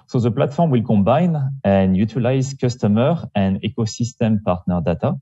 So the platform will combine and utilize customer and ecosystem partner data,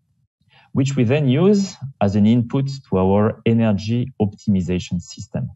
which we then use as an input to our energy optimization system.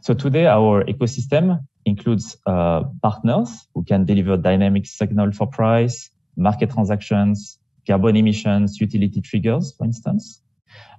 So today our ecosystem includes uh, partners who can deliver dynamic signal for price, market transactions, carbon emissions, utility triggers, for instance,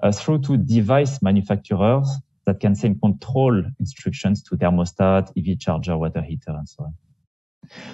uh, through to device manufacturers that can send control instructions to thermostat, EV charger, water heater, and so on.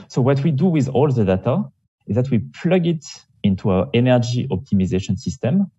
So what we do with all the data is that we plug it into our energy optimization system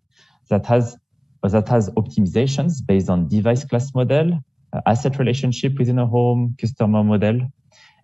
that has that has optimizations based on device class model, uh, asset relationship within a home, customer model,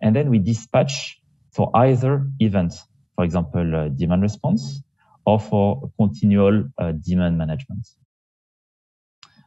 and then we dispatch for either event, for example, uh, demand response, or for continual uh, demand management.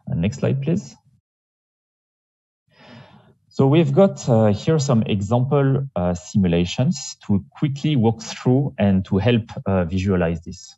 Uh, next slide, please. So we've got uh, here some example uh, simulations to quickly walk through and to help uh, visualize this.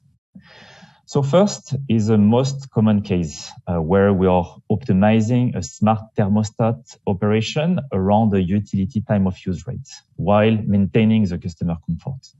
So first is the most common case where we are optimizing a smart thermostat operation around the utility time of use rate while maintaining the customer comfort.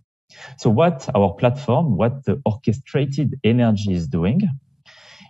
So what our platform, what the orchestrated energy is doing,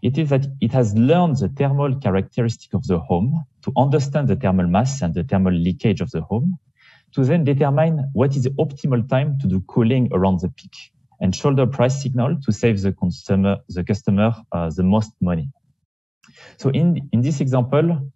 it is that it has learned the thermal characteristic of the home to understand the thermal mass and the thermal leakage of the home, to then determine what is the optimal time to do cooling around the peak and shoulder price signal to save the consumer, the, customer uh, the most money. So in, in this example,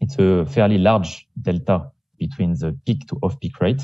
it's a fairly large delta between the peak to off-peak rate.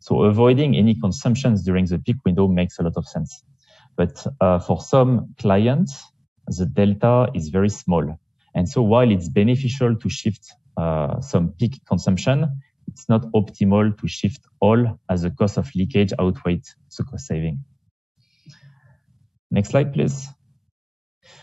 So avoiding any consumptions during the peak window makes a lot of sense. But uh, for some clients, the delta is very small. And so while it's beneficial to shift uh, some peak consumption, it's not optimal to shift all as the cost of leakage outweighs the cost saving. Next slide, please.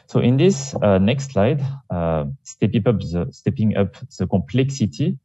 So in this uh, next slide, uh, stepping, up the, stepping up the complexity,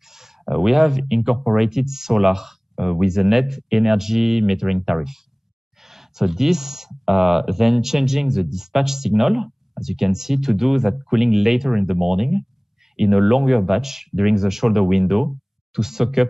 uh, we have incorporated solar with a net energy metering tariff. So this uh, then changing the dispatch signal, as you can see, to do that cooling later in the morning in a longer batch during the shoulder window to soak up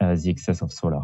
uh, the excess of solar.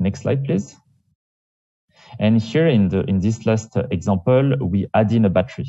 Next slide, please. And here in, the, in this last example, we add in a battery.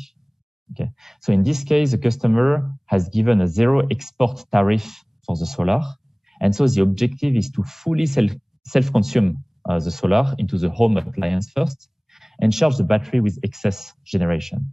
Okay. So in this case, the customer has given a zero export tariff for the solar. And so the objective is to fully self, self-consume uh, the solar into the home appliance first and charge the battery with excess generation.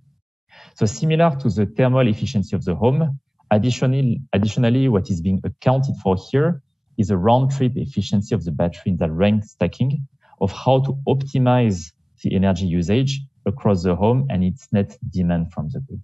So similar to the thermal efficiency of the home, additionally, additionally, what is being accounted for here is a round trip efficiency of the battery in the rank stacking of how to optimize the energy usage across the home and its net demand from the grid.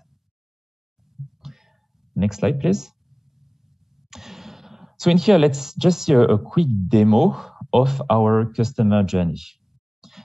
Next slide, please. So in here, let's just see a, a quick demo of our customer journey.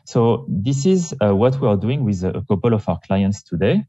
So this is uh, what we are doing with a, couple of our clients today.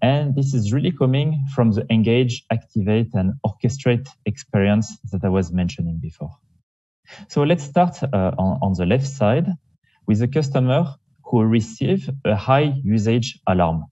And this is really coming from the engage, activate, and orchestrate experience that I was mentioning before. So let's start uh, on, on the left side with a customer who receive a high usage alarm.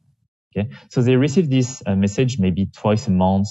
Okay, so they receive this uh, message maybe twice a month,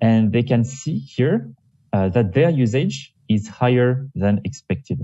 and they can see here uh, that their usage is higher than expected.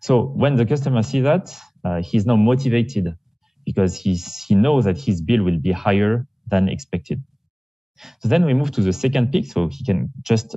So when the customer sees that, uh, he's now motivated because he's, he knows that his bill will be higher than expected. So then we move to the second peak, so he can just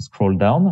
scroll down.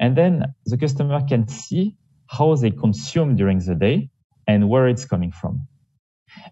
And then the customer can see how they consume during the day and where it's coming from.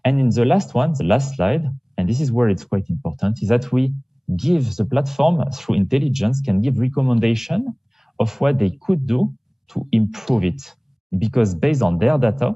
And in the last one, the last slide, and this is where it's quite important, is that we give the platform through intelligence can give recommendation of what they could do to improve it. Because based on their data,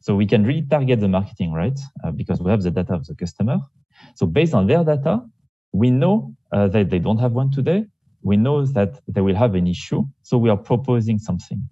so we can really target the marketing, right? Uh, because we have the data of the customer. So based on their data, we know uh, that they don't have one today. We know that they will have an issue. So we are proposing something.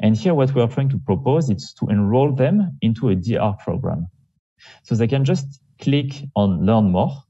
And here, what we are trying to propose is to enroll them into a DR program. So they can just click on learn more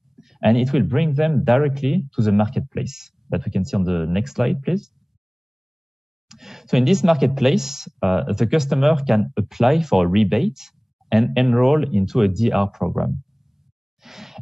and it will bring them directly to the marketplace that we can see on the next slide, please. So in this marketplace, uh, the customer can apply for a rebate and enroll into a DR program.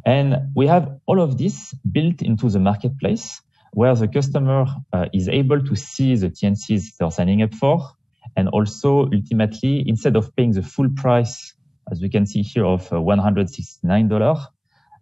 And we have all of this built into the marketplace where the customer uh, is able to see the TNCs they're signing up for. And also, ultimately, instead of paying the full price, as we can see here, of uh, $169,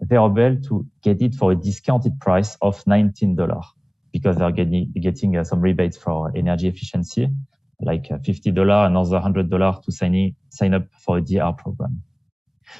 they are able to get it for a discounted price of $19 because they're getting, getting uh, some rebates for energy efficiency, like uh, $50, another $100 to sign, sign up for a DR program.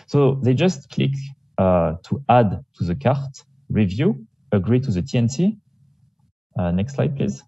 So they just click uh, to add to the cart, review, agree to the TNC. Uh, next slide, please.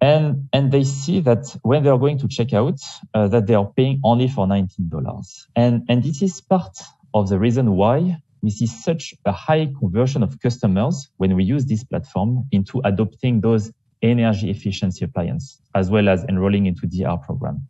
And, and they see that when they're going to check out, uh, that they are paying only for $19. And, and this is part of the reason why we see such a high conversion of customers when we use this platform into adopting those energy efficiency appliances as well as enrolling into the DR program.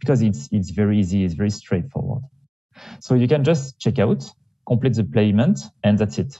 Because it's, it's very easy, it's very straightforward. So you can just check out, complete the payment, and that's it.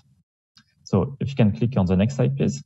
So if you can click on the next slide, please.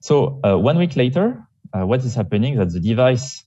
So uh, one week later, uh, what is happening is that the device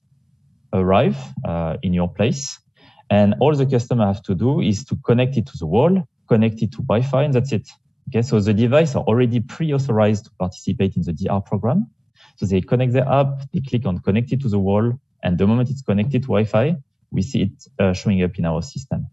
arrive uh, in your place and all the customer have to do is to connect it to the wall, connect it to Wi-Fi, and that's it. Okay, so the device are already pre-authorized to participate in the DR program. So they connect the app, they click on connect it to the wall, and the moment it's connected to Wi-Fi, we see it uh, showing up in our system.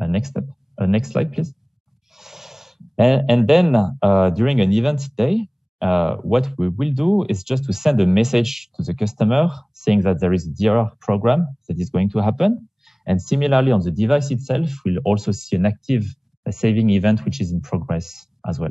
Uh, next step. Uh, next slide, please. And, and then uh, during an event day, uh, what we will do is just to send a message to the customer saying that there is a DR program that is going to happen. And similarly on the device itself, we'll also see an active saving event which is in progress as well.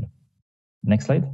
Next slide.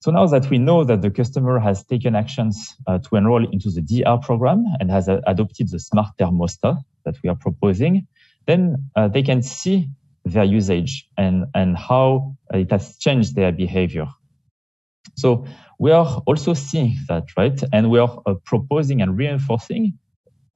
So now that we know that the customer has taken actions uh, to enroll into the DR program and has uh, adopted the smart thermostat that we are proposing, then uh, they can see their usage and, and how it has changed their behavior. So we are also seeing that, right? And we are uh, proposing and reinforcing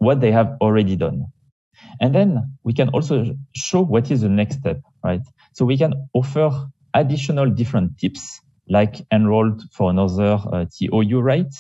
what they have already done. And then we can also show what is the next step, right? So we can offer additional different tips like enrolled for another uh, TOU rate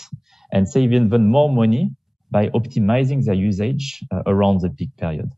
and save even more money by optimizing their usage uh, around the peak period.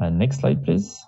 Uh, next slide, please.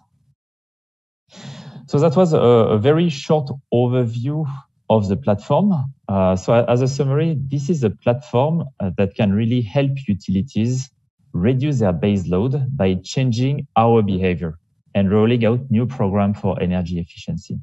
So that was a, a very short overview of the platform. Uh, so as a summary, this is a platform uh, that can really help utilities reduce their base load by changing our behavior and rolling out new program for energy efficiency.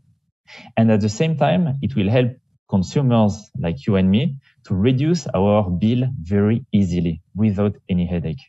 And at the same time, it will help consumers like you and me to reduce our bill very easily without any headache.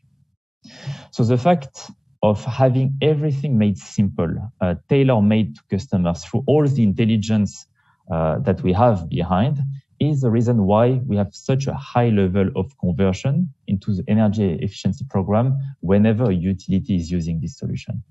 So the fact of having everything made simple, uh, tailor-made to customers through all the intelligence that we have behind is the reason why we have such a high level of conversion into the energy efficiency program whenever a utility is using this solution.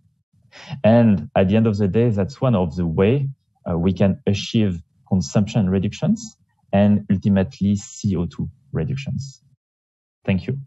And at the end of the day, that's one of the way uh, we can achieve consumption reductions and ultimately CO2 reductions. Thank you.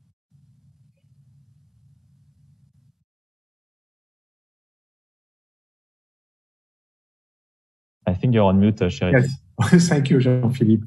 I think you're on mute, uh, Yes, thank you, Jean-Philippe.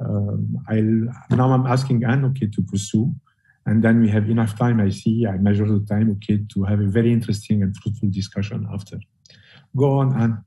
Um, now I'm asking Anne, okay, to pursue. And then we have enough time, I see, I measure the time, okay, to have a very interesting and fruitful discussion after. Go on, Anne.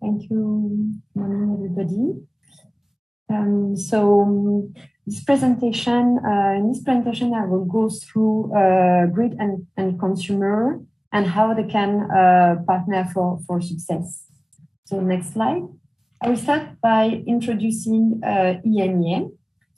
Thank you. Good morning, everybody. Um, so this presentation, uh, in this presentation, I will go through uh, grid and, and consumer and how they can uh, partner for, for success. So next slide. I will start by introducing uh.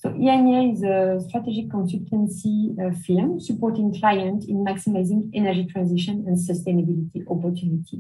So ENEA is a strategic consultancy uh, firm supporting clients in maximizing energy transition and sustainability opportunity.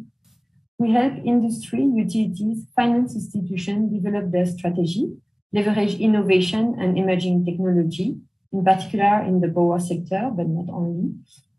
We help industry, utilities, finance institutions develop their strategy, leverage innovation and emerging technology, in particular in the power sector, but not only.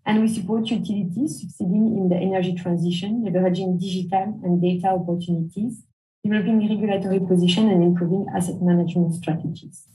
And we support utilities succeeding in the energy transition, leveraging digital and data opportunities, developing regulatory position and improving asset management strategies.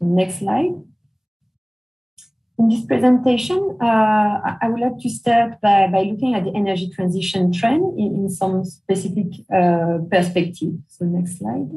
Next slide. In this presentation, uh, I would like to start by, by looking at the energy transition trend in, in some specific uh, perspective. So next slide.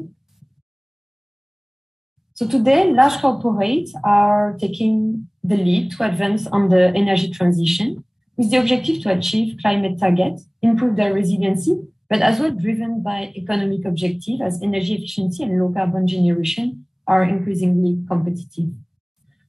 So today, large corporates are taking the lead to advance on the energy transition with the objective to achieve climate targets, improve their resiliency, but as well driven by economic objective as energy efficiency and low carbon generation are increasingly competitive.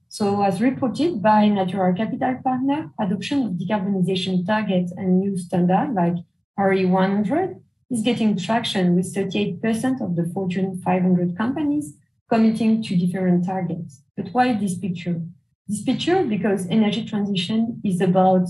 So as reported by Natural Capital Partner, adoption of decarbonization targets and new standards like RE100 is getting traction with 38% of the Fortune 500 companies committing to different targets. But why this picture? This picture because energy transition is about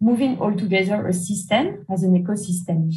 moving all together a system as an ecosystem.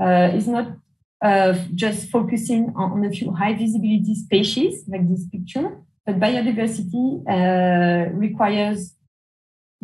Uh, it's not uh, just focusing on, a few high visibility species like this picture, but biodiversity uh, requires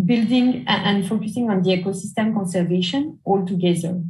building and, and, focusing on the ecosystem conservation altogether.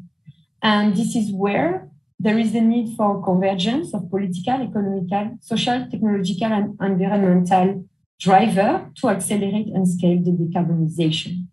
And this is where there is the need for convergence of political, economical, social, technological, and environmental driver to accelerate and scale the decarbonization.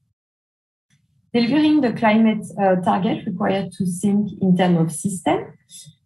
Delivering the climate uh, target required to think in terms of system,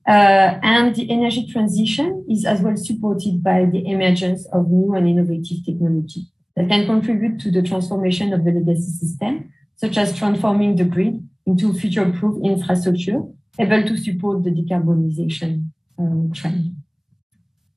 uh, and the energy transition is as well supported by the emergence of new and innovative technology that can contribute to the transformation of the legacy system, such as transforming the grid into future-proof infrastructure able to support the decarbonization um, trend.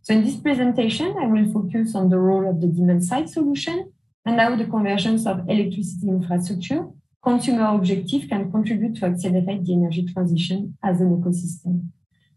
So in this presentation, I will focus on the role of the demand side solution and how the convergence of electricity infrastructure, consumer objective can contribute to accelerate the energy transition as an ecosystem.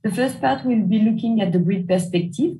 The first part will be looking at the grid perspective.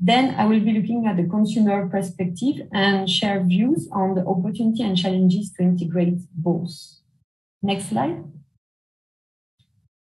Then I will be looking at the consumer perspective and share views on the opportunity and challenges to integrate both. Next slide.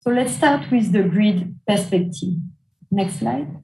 So let's start with the grid perspective. Next slide.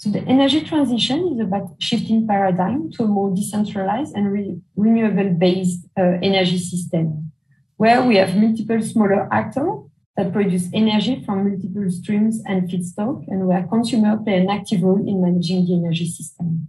So the energy transition is about shifting paradigm to a more decentralized and re renewable-based uh, energy system, where we have multiple smaller actors that produce energy from multiple streams and feedstock, and where consumers play an active role in managing the energy system.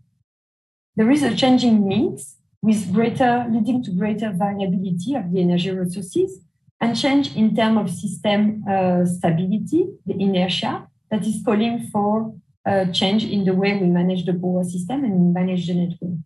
There is a changing mix with greater leading to greater variability of the energy resources and change in terms of system uh, stability, the inertia that is calling for uh, change in the way we manage the power system and manage the network.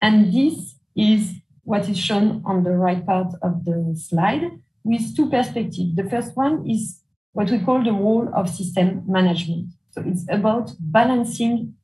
And this is what is shown on the right part of the slide with two perspectives. The first one is what we call the role of system management. So it's about balancing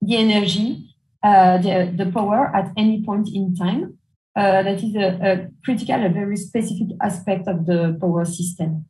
the energy, uh, the, the power at any point in time. Uh, that is a, a critical, a very specific aspect of the power system.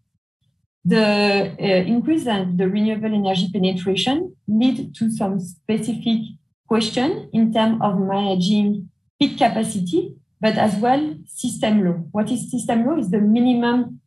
The uh, increase in the renewable energy penetration lead to some specific question in terms of managing peak capacity, but as well system law. What is system law? Is the minimum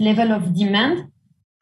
level of demand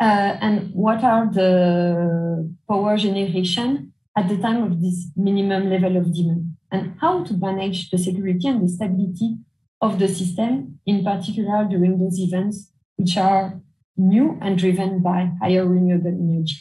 uh, and what are the power generation at the time of this minimum level of demand and how to manage the security and the stability of the system, in particular during those events which are new and driven by higher renewable energy.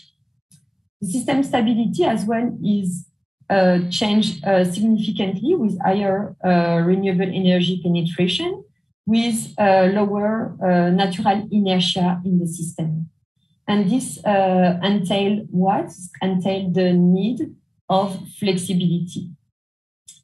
The system stability as well is uh, changed uh, significantly with higher uh, renewable energy penetration, with uh, lower uh, natural inertia in the system. And this uh, what? Entail the need of flexibility,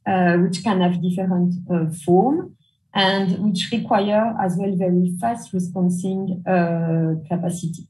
which can have different form and which require as well very fast responding uh, capacity,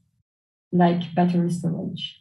like battery storage.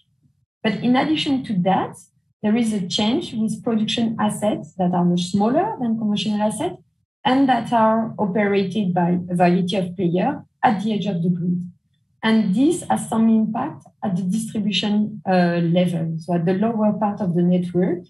But in addition to that, there is a change with production assets that are much smaller than conventional assets and that are operated by a variety of players at the edge of the grid. And this has some impact at the distribution uh, level, so at the lower part of the network.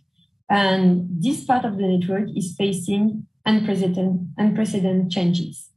And this part of the network is facing unprecedented, unprecedented changes.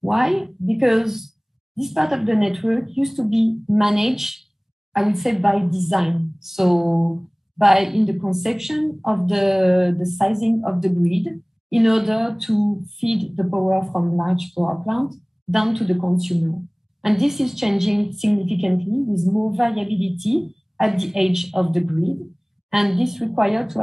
Why? Because this part of the network used to be managed, I would say, by design. So by in the conception of the, the sizing of the grid in order to feed the power from large power plant down to the consumer. And this is changing significantly with more variability at the edge of the grid and this required to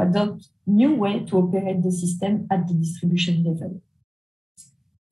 adopt new way to operate the system at the distribution level.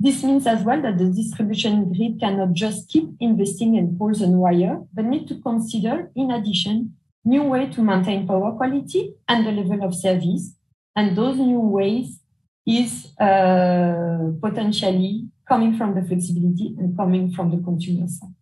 This means as well that the distribution grid cannot just keep investing in poles and wire, but need to consider, in addition, new way to maintain power quality and the level of service. And those new ways is uh, potentially coming from the flexibility and coming from the consumer side.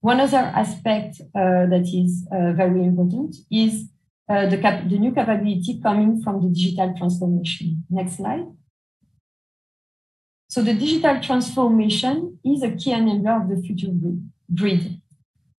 One other aspect uh, that is uh, very important is uh, the, cap- the new capability coming from the digital transformation. Next slide. So the digital transformation is a key enabler of the future grid.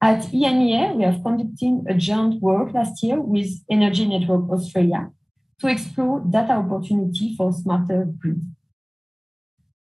At ENEA, we have conducted a joint work last year with Energy Network Australia to explore data opportunity for smarter grid.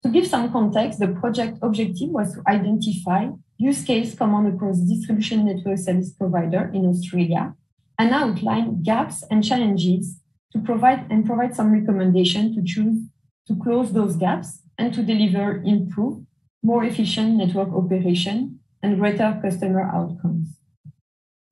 To give some context, the project objective was to identify use case common across distribution network service provider in Australia and outline gaps and challenges to provide and provide some recommendation to choose to close those gaps and to deliver improved, more efficient network operation and greater customer outcomes.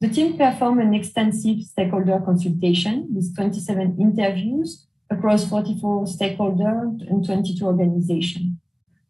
The team performed an extensive stakeholder consultation with 27 interviews across 44 stakeholders and 22 organizations.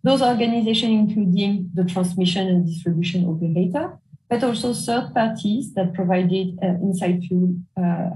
Those organizations including the transmission and distribution operator, but also third parties that provided uh, insightful uh,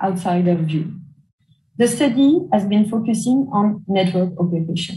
outsider view. The study has been focusing on network operation.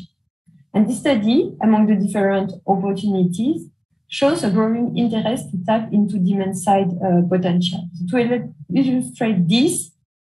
And this study, among the different opportunities, shows a growing interest to tap into demand side uh, potential. So to illustrate this,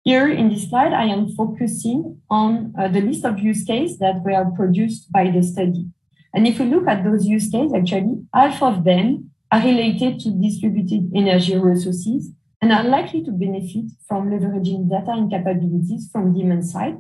Here in this slide, I am focusing on uh, the list of use cases that were produced by the study. And if we look at those use cases, actually, half of them are related to distributed energy resources and are likely to benefit from leveraging data and capabilities from demand side,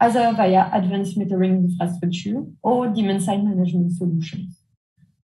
either via advanced metering infrastructure or demand side management solutions.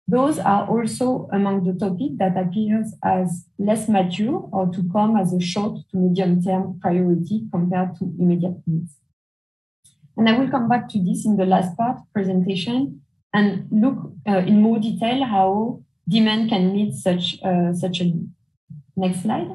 Those are also among the topics that appears as less mature or to come as a short to medium term priority compared to immediate needs. And I will come back to this in the last part presentation and look uh, in more detail how demand can meet such, uh, such a. Next slide.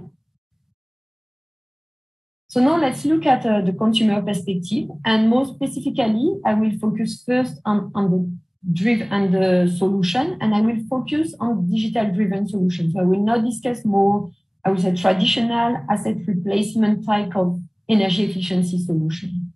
So now let's look at uh, the consumer perspective. And more specifically, I will focus first on, on the driven and the solution, and I will focus on digital driven solutions. So I will not discuss more, I would say, traditional asset replacement type of energy efficiency solution.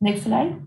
Next slide.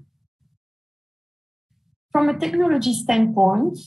From a technology standpoint,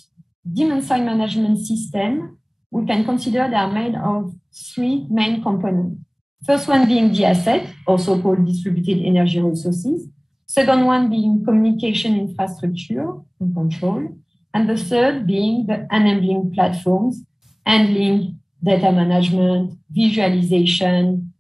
demand side management system, we can consider they are made of three main components. First one being the asset, also called distributed energy resources. Second one being communication infrastructure and control. And the third being the enabling platforms, handling data management, visualization,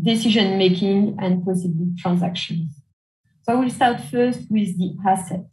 decision making, and possibly transactions. So I will start first with the asset.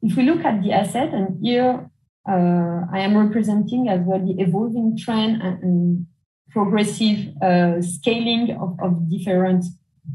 If we look at the asset, and here uh, I am representing as well the evolving trend and, and progressive uh, scaling of, of different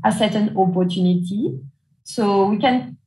asset and opportunity. So we can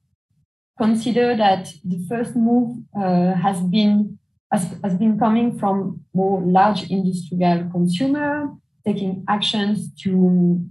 consider that the first move uh, has been has, has been coming from more large industrial consumer taking actions to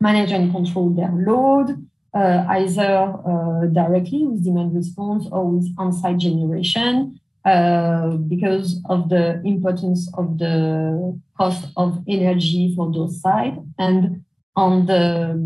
manage and control their load, uh, either uh, directly with demand response or with on-site generation, uh, because of the importance of the cost of energy for those sites and on the,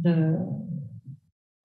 the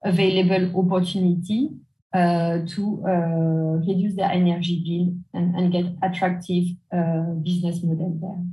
available opportunity uh, to uh, reduce their energy bill and, and get attractive uh, business model there.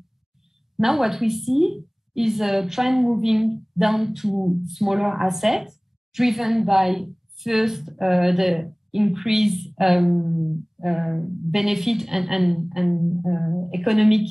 Now what we see is a trend moving down to smaller assets driven by first uh, the increase um, uh, benefit and, and, and uh, economic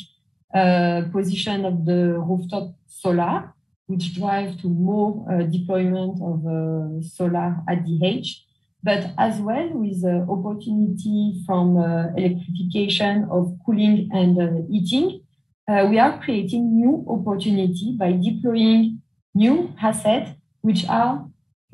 uh, position of the rooftop solar, which drive to more uh, deployment of uh, solar at the edge, but as well with opportunity from electrification of cooling and heating. we are creating new opportunity by deploying new assets which are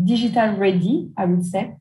digital ready, I would say,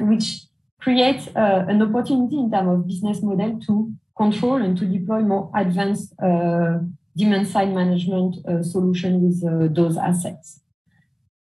which creates uh, an opportunity in terms of business model to control and to deploy more advanced uh, demand side management uh, solution with uh, those assets.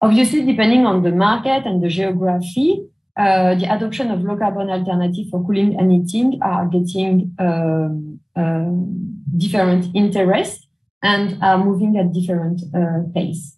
Obviously, depending on the market and the geography, uh, the adoption of low carbon alternative for cooling and heating are getting um, um, different interest and are moving at different uh, pace.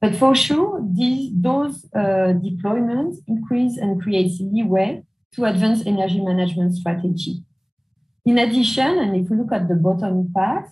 But for sure, these, those uh, deployments increase and create leeway to advance energy management strategy. In addition, and if we look at the bottom part,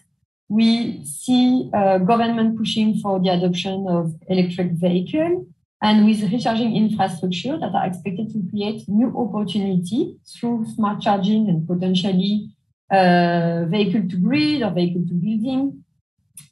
we see uh, government pushing for the adoption of electric vehicle and with recharging infrastructure that are expected to create new opportunity through smart charging and potentially uh, vehicle to grid or vehicle to building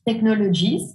technologies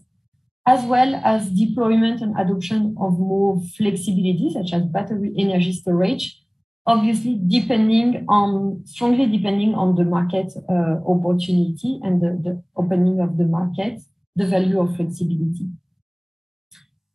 as well as deployment and adoption of more flexibility, such as battery energy storage, obviously depending on, strongly depending on the market uh, opportunity and the, the opening of the market, the value of flexibility.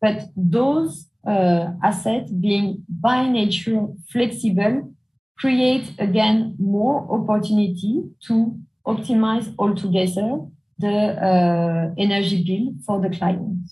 But those uh, assets being by nature flexible create again more opportunity to optimize altogether the uh, energy bill for the client.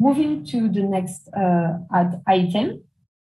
Moving to the next uh, item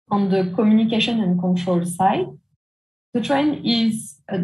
on the communication and control side, the trend is uh,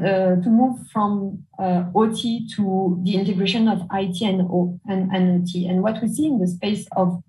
to move from uh, OT to the integration of IT and, o, and, and OT. And what we see in the space of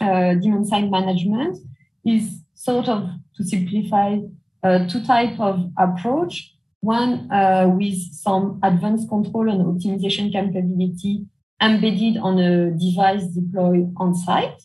uh, demand side management is sort of to simplify uh, two type of approach one uh, with some advanced control and optimization capability embedded on a device deployed on site.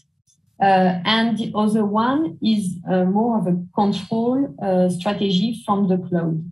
Uh, and the other one is uh, more of a control uh, strategy from the cloud.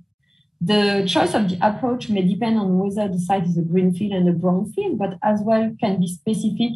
The choice of the approach may depend on whether the site is a greenfield and a brownfield, but as well can be specific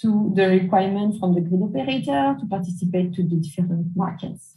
to the requirement from the grid operator to participate to the different markets.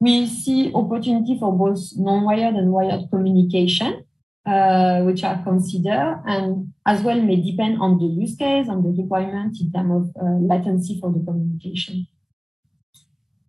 We see opportunity for both non-wired and wired communication, uh, which are considered and as well may depend on the use case, on the requirement in terms of uh, latency for the communication.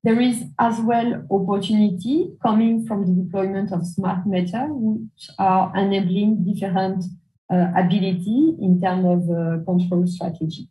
There is as well opportunity coming from the deployment of smart meter, which are enabling different uh, ability in terms of uh, control strategy.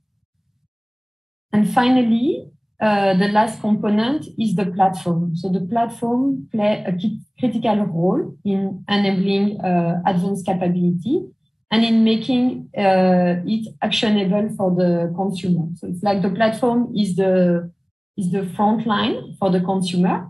And finally, uh, the last component is the platform. So the platform play a critical role in enabling uh, advanced capability and in making uh, it actionable for the consumer. So it's like the platform is the is the front line for the consumer,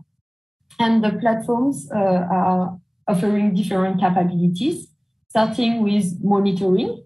and the platforms uh, are offering different capabilities, starting with monitoring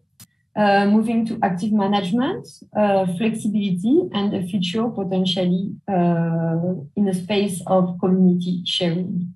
uh, moving to active management, uh, flexibility, and a future potentially uh, in a space of community sharing.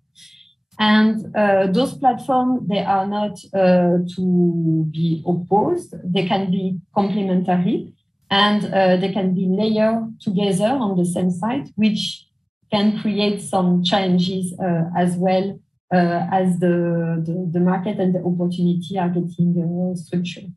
And uh, those platforms, they are not uh, to be opposed. They can be complementary and they can be layered together on the same site, which can create some challenges as well as the, the, the, market and the opportunity are getting structured.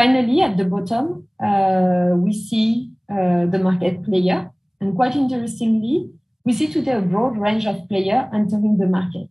Finally, at the bottom, uh, we see uh, the market player. And quite interestingly, we see today a broad range of players entering the market.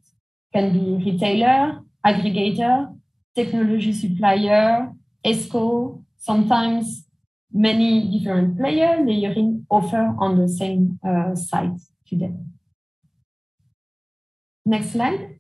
Can be retailer, aggregator, technology supplier, ESCO, sometimes many different players layering offer on the same uh, site today. Next slide.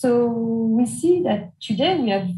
So we see that today we have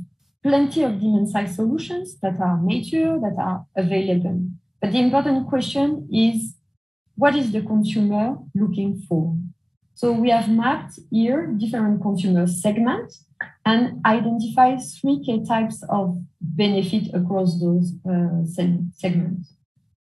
plenty of demand side solutions that are mature, that are available. But the important question is, what is the consumer looking for? So we have mapped here different consumer segments and identify three key types of benefit across those uh, segments.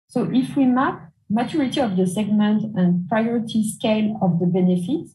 So if we map maturity of the segment and priority scale of the benefits,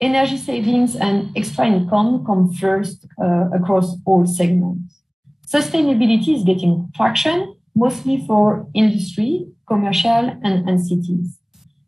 energy savings and extra income come first uh, across all segments. Sustainability is getting traction, mostly for industry, commercial, and, and cities.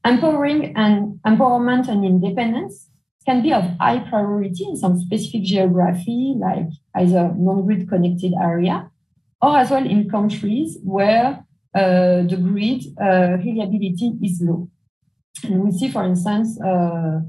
Empowering and empowerment and independence can be of high priority in some specific geography, like either non-grid connected area, or as well in countries where uh, the grid uh, reliability is low. And we see, for instance, uh,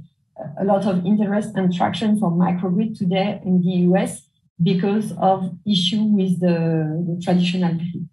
a lot of interest and traction for microgrid today in the US because of issue with the, the traditional grid.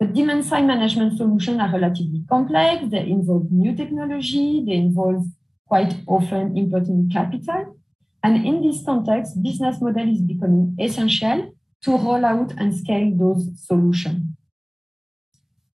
The demand side management solutions are relatively complex. They involve new technology. They involve quite often important capital. And in this context, business model is becoming essential to roll out and scale those solutions.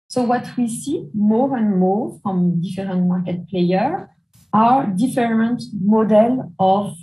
So what we see more and more from different market players are different model of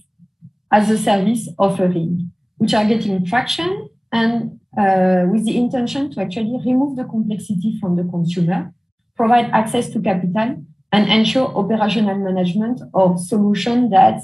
as a service offering, which are getting traction and uh, with the intention to actually remove the complexity from the consumer, provide access to capital, and ensure operational management of solutions that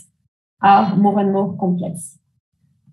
are more and more complex.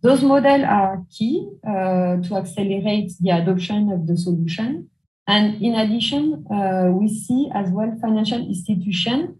Those models are key uh, to accelerate the adoption of the solution. And in addition, uh, we see as well financial institutions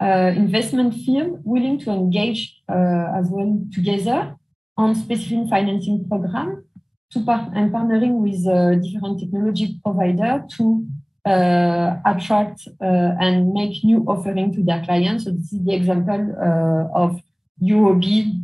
investment firm willing to engage uh, as well together on specific financing program to part and partnering with uh, different technology provider to uh, attract uh, and make new offering to their clients. So this is the example uh, of UOB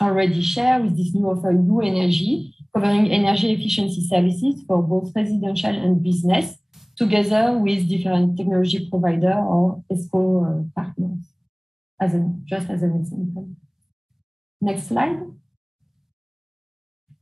already shared with this new offer, U Energy, covering energy efficiency services for both residential and business together with different technology provider or ESCO uh, partners, as an, just as an example. Next slide.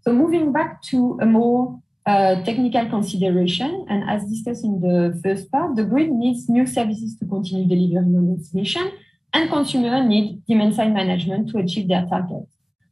So moving back to a more uh, technical consideration, and as discussed in the first part, the grid needs new services to continue delivering on its mission, and consumers need demand side management to achieve their targets.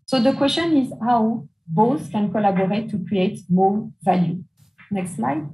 So the question is how both can collaborate to create more value. Next slide.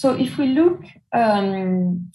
So if we look um,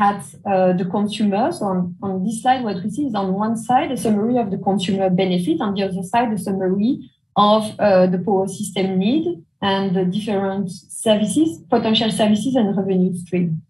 at uh, the consumers on, on this slide, what we see is on one side a summary of the consumer benefit, on the other side a summary of uh, the power system need and the different services, potential services and revenue stream.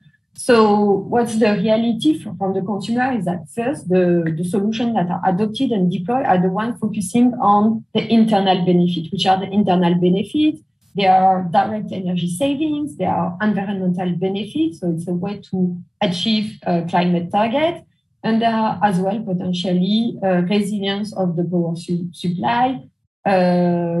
So what's the reality from, from the consumer is that first the, the solutions that are adopted and deployed are the ones focusing on the internal benefit, which are the internal benefits. There are direct energy savings, there are environmental benefits, so it's a way to achieve a climate target. And there are as well potentially uh, resilience of the power su- supply, uh,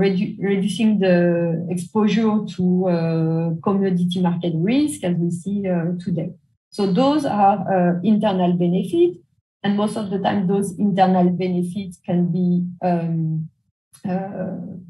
redu- reducing the exposure to uh, commodity market risk as we see uh, today. So those are internal benefits. And most of the time, those internal benefits can be um,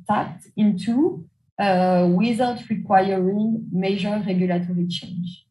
tapped into uh, without requiring major regulatory change.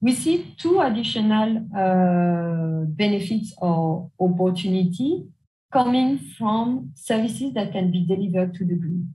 We see two additional uh, benefits or opportunity coming from services that can be delivered to the grid.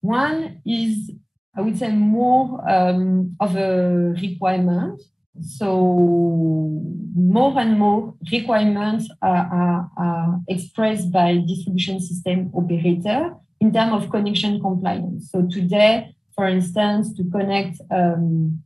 One is, I would say, more um, of a requirement. So more and more requirements are, are, are expressed by distribution system operator in terms of connection compliance. So today, for instance, to connect um,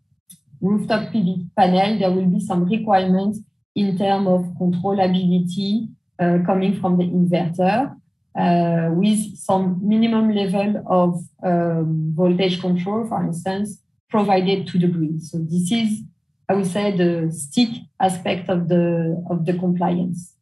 rooftop PV panel, there will be some requirements in terms of controllability uh, coming from the inverter uh, with some minimum level of um, voltage control, for instance, provided to the grid. So this is, I would say, the stick aspect of the of the compliance.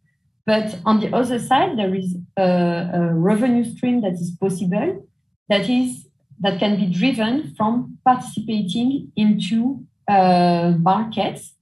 But on the other side, there is a, a revenue stream that is possible, that is that can be driven from participating into uh, markets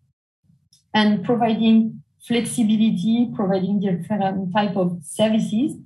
and providing flexibility, providing different type of services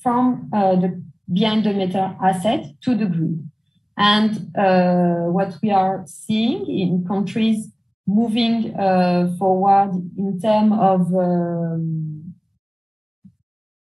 from uh, the behind the meter asset to the grid. And uh, what we are seeing in countries moving uh, forward in terms of um,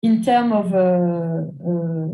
in terms of uh, uh,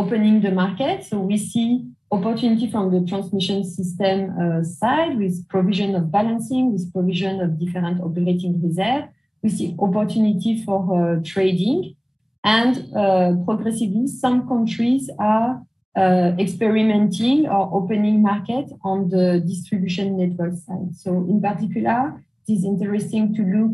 opening the market. So we see opportunity from the transmission system uh, side with provision of balancing, with provision of different operating reserve, we see opportunity for trading. And uh, progressively, some countries are uh, experimenting or opening market on the distribution network side. So in particular, it is interesting to look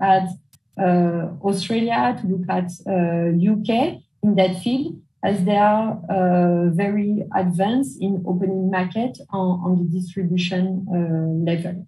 at Australia, to look at uh, UK in that field, as they are uh, very advanced in opening market on, on the distribution level.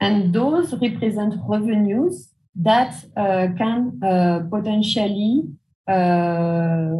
And those represent revenues that uh, can uh, potentially uh,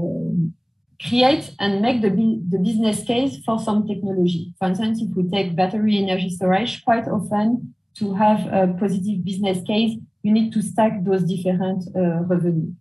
create and make the, the business case for some technology. For instance, if we take battery energy storage, quite often to have a positive business case, you need to stack those different uh, revenues.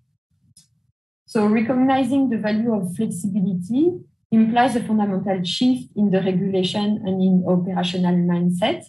So recognizing the value of flexibility implies a fundamental shift in the regulation and in operational mindset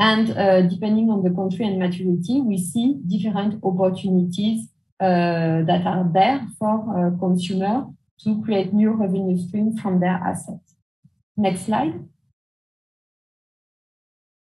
and uh, depending on the country and maturity, we see different opportunities uh, that are there for uh, consumer to create new revenue streams from their assets. Next slide.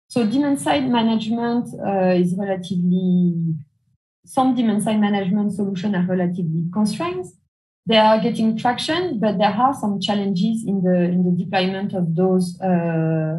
So demand side management uh, is relatively, some demand side management solutions are relatively constrained. They are getting traction, but there are some challenges in the, in the deployment of those uh,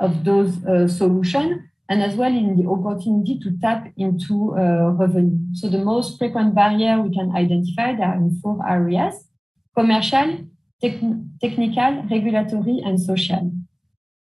of those uh, solutions and as well in the opportunity to tap into uh, revenue. So the most frequent barrier we can identify there are in four areas, commercial, technical, regulatory, and social,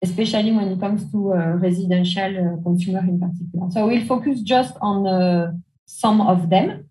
especially when it comes to uh, residential uh, consumer in particular. So we'll focus just on uh, some of them.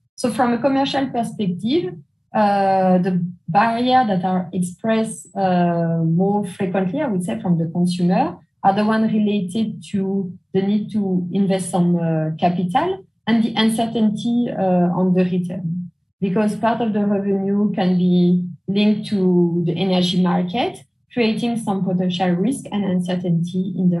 So from a commercial perspective, uh, the barriers that are expressed uh, more frequently, I would say, from the consumer are the one related to the need to invest some uh, capital and the uncertainty on the return. Because part of the revenue can be linked to the energy market, creating some potential risk and uncertainty in the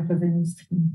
revenue stream.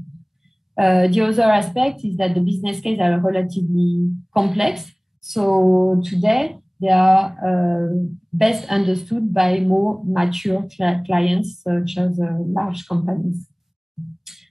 Uh, the other aspect is that the business case are relatively complex. So today they are uh, best understood by more mature clients such as uh, large companies.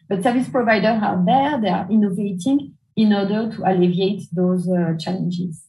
But service providers are there, they are innovating in order to alleviate those uh, challenges.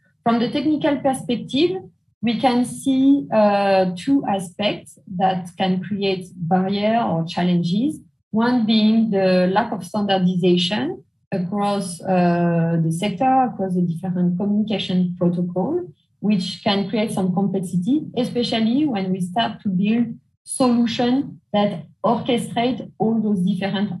From the technical perspective, we can see uh, two aspects that can create barrier or challenges. One being the lack of standardization across uh, the sector, across the different communication protocol, which can create some complexity, especially when we start to build solutions that orchestrate all those different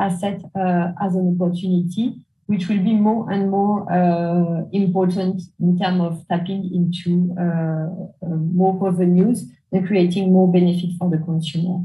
assets uh, as an opportunity which will be more and more uh, important in terms of tapping into uh, uh, more revenues and creating more benefit for the consumer.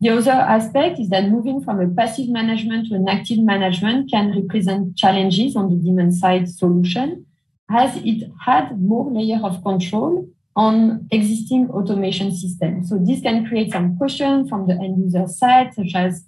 The other aspect is that moving from a passive management to an active management can represent challenges on the demand side solution as it had more layer of control on existing automation systems. So this can create some questions from the end user side, such as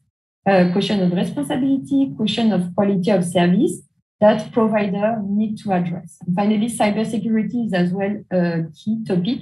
uh, question of responsibility, question of quality of service that provider need to address. And finally, cybersecurity is as well a key topic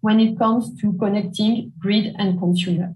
when it comes to connecting grid and consumer.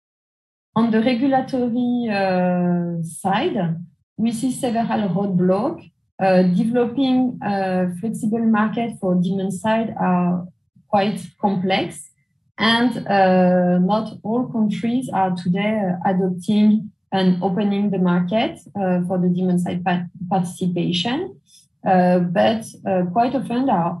On the regulatory uh, side, we see several roadblocks. Uh, developing a flexible market for demand side are quite complex and uh, not all countries are today uh, adopting and opening the market uh, for the demand side participation. Uh, but uh, quite often there are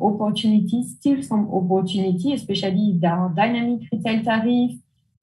opportunities, still some opportunity, especially if there are dynamic retail tariffs,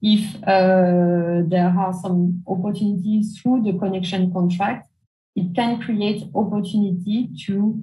if uh, there are some opportunities through the connection contract, it can create opportunity to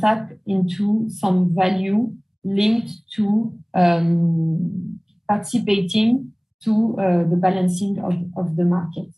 tap into some value linked to um, participating to uh, the balancing of, of the market.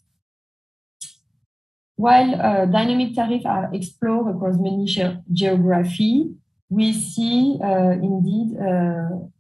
While uh, dynamic tariffs are explored across many ge geography, we see uh, indeed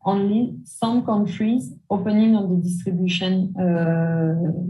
only some countries opening on the distribution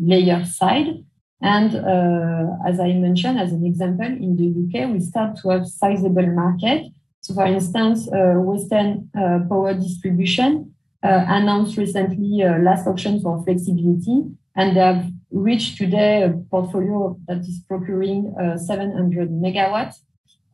layer side. And uh, as I mentioned, as an example, in the UK, we start to have sizable market so, for instance, uh, Western uh, Power Distribution uh, announced recently last auction for flexibility, and they have reached today a portfolio that is procuring 700 megawatts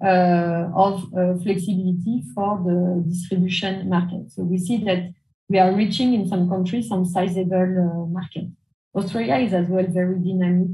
of flexibility for the distribution market. So we see that we are reaching in some countries some sizable market. Australia is as well very dynamic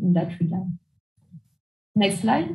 in that regard. Next slide.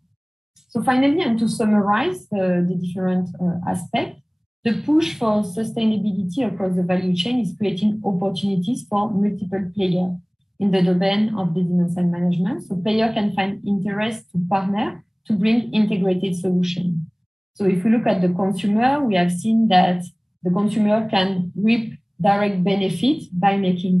So finally, and to summarize the, different uh, aspects, the push for sustainability across the value chain is creating opportunities for multiple players in the domain of the side management. So player can find interest to partner to bring integrated solution. So if we look at the consumer, we have seen that the consumer can reap direct benefit by making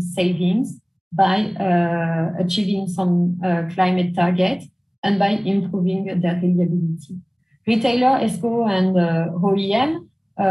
savings, by uh, achieving some uh, climate target, and by improving their reliability. Retailer, ESCO, and uh, OEM uh,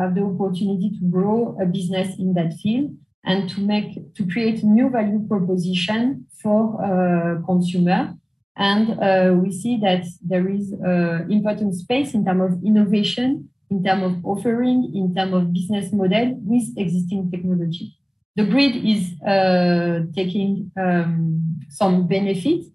have the opportunity to grow a business in that field and to make to create new value proposition for uh, consumer. And uh, we see that there is uh, important space in terms of innovation, in terms of offering, in terms of business model with existing technology. The grid is uh, taking um, some benefits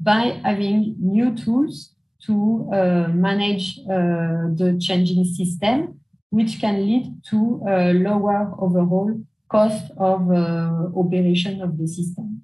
by having new tools to uh, manage uh, the changing system, which can lead to a lower overall cost of uh, operation of the system.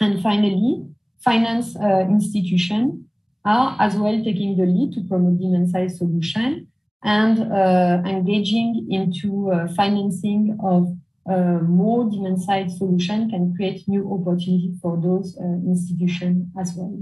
And finally, finance uh, institutions are as well taking the lead to promote demand side solution and uh, engaging into uh, financing of uh, more demand side solution can create new opportunity for those uh, institutions as well.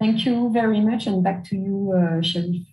Thank you very much and back to you, uh, Sharif.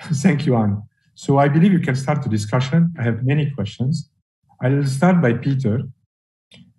Thank you, Anne. So I believe you can start the discussion. I have many questions. I'll start by Peter.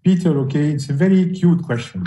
Peter, okay, it's a very cute question.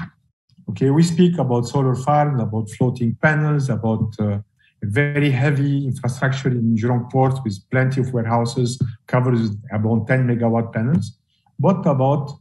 Okay, we speak about solar farms, about floating panels, about uh, very heavy infrastructure in Jurong Port with plenty of warehouses covered with about 10 megawatt panels. What about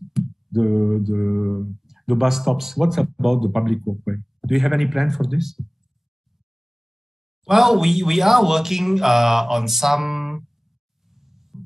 the, the, the bus stops? What's about the public walkway? Do you have any plan for this? Well, we, we are working uh, on some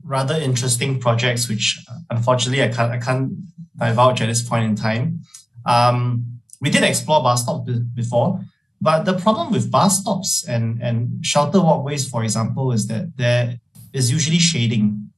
rather interesting projects, which unfortunately I can't, I can't divulge at this point in time. Um, we did explore bus stops before, but the problem with bus stops and, and shelter walkways, for example, is that there is usually shading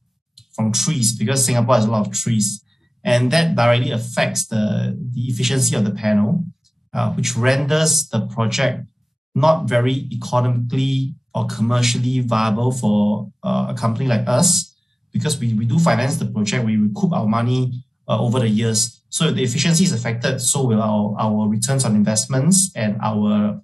from trees because Singapore has a lot of trees. And that directly affects the, the efficiency of the panel, uh, which renders the project not very economically or commercially viable for uh, a company like us because we, we do finance the project, we recoup our money uh, over the years. So the efficiency is affected, so will our, our returns on investments and our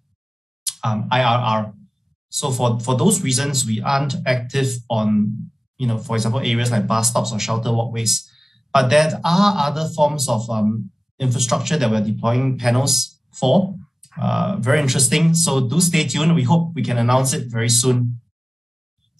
um, IRR. So for, for those reasons, we aren't active on, you know, for example, areas like bus stops or shelter walkways. But there are other forms of um, infrastructure that we're deploying panels for. Uh, very interesting. So do stay tuned. We hope we can announce it very soon.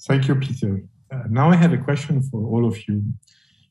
Thank you, Peter. Uh, now I have a question for all of you.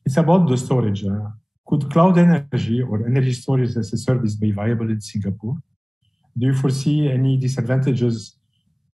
It's about the storage. Uh, could cloud energy or energy storage as a service be viable in Singapore? Do you foresee any disadvantages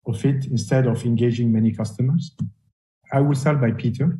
of it instead of engaging many customers? I will start by Peter.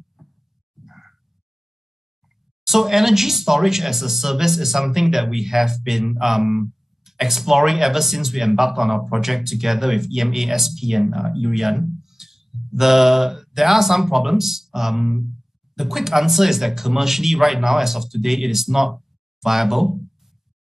So energy storage as a service is something that we have been um, exploring ever since we embarked on our project together with EMA, SP, and uh, ERI@N. The, there are some problems. Um, the quick answer is that commercially, right now, as of today, it is not viable.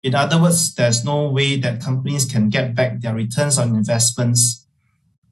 In other words, there's no way that companies can get back their returns on investments.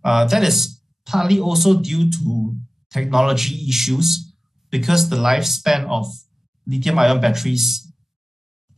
Uh, that is partly also due to technology issues because the lifespan of lithium ion batteries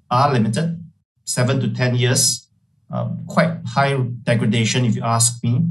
are limited, seven to 10 years, uh, quite high degradation if you ask me.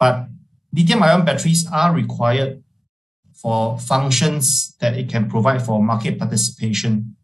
But lithium ion batteries are required for functions that it can provide for market participation.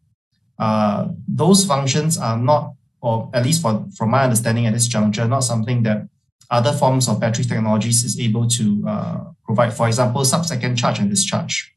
Uh, those functions are not, or at least for, from my understanding at this juncture, not something that other forms of battery technologies is able to uh, provide. For example, sub-second charge and discharge.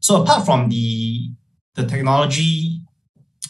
So apart from the, the technology,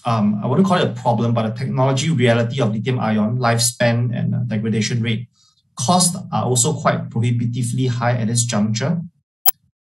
um, I wouldn't call it a problem, but the technology reality of lithium ion lifespan and uh, degradation rate, costs are also quite prohibitively high at this juncture.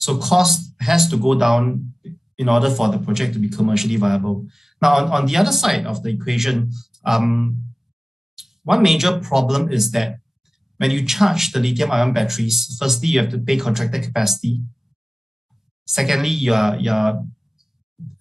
So cost has to go down in order for the project to be commercially viable. Now, on, on the other side of the equation, um, one major problem is that when you charge the lithium ion batteries, firstly, you have to pay contracted capacity. Secondly, you are, you are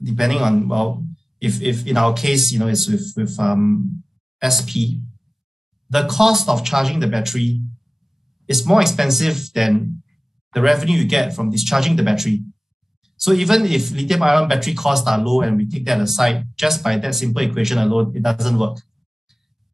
depending on, well, if, if in our case, you know, it's with, with um, SP, the cost of charging the battery is more expensive than the revenue you get from discharging the battery. So even if lithium ion battery costs are low and we take that aside, just by that simple equation alone, it doesn't work.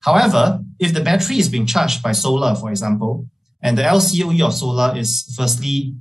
However, if the battery is being charged by solar, for example, and the LCOE of solar is firstly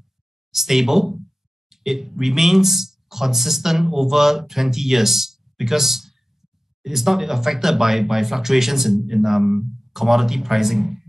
stable, it remains consistent over 20 years because it's not affected by, by fluctuations in, in um, commodity pricing.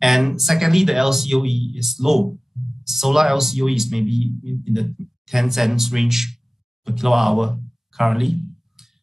And secondly, the LCOE is low solar LCOE is maybe in the 10 cents range per kilowatt hour currently.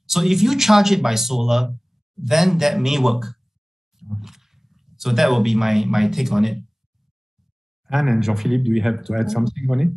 So if you charge it by solar, then that may work. So that will be my, my take on it. Anne and Jean-Philippe, do you have to add something on it?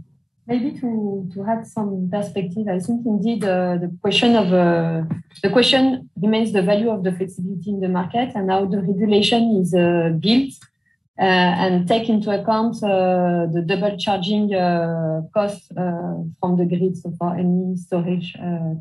Maybe to, to add some perspective, I think indeed uh, the question of uh, the question remains the value of the flexibility in the market and how the regulation is uh, built uh, and take into account uh, the double charging uh, cost from the grid so for any storage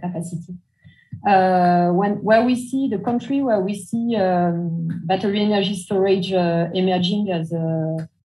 capacity. when where we see the country where we see um, battery energy storage emerging as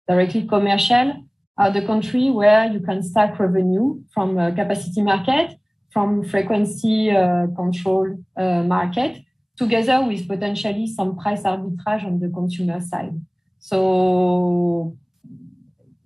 directly commercial are the country where you can stack revenue from capacity market, from frequency uh, control uh, market, together with potentially some price arbitrage on the consumer side. So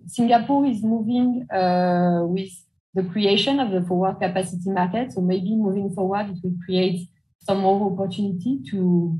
Singapore is moving uh, with the creation of the forward capacity market. So maybe moving forward, it will create some more opportunity to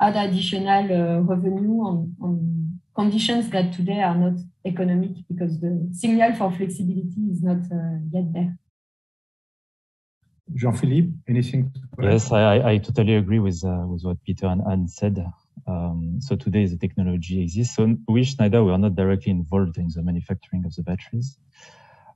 add additional uh, revenue on, on conditions that today are not economic because the signal for flexibility is not uh, yet there. Jean-Philippe, anything? Yes, I, I totally agree with uh, with what Peter and Anne said. Um, so today the technology exists. So we Schneider, we are not directly involved in the manufacturing of the batteries.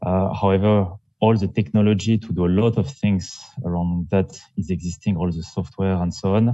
Uh, however, all the technology to do a lot of things around that is existing, all the software and so on.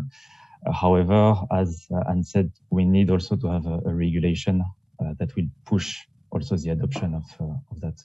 Uh, however, as uh, Anne said, we need also to have a, a regulation uh, that will push also the adoption of, uh, of that.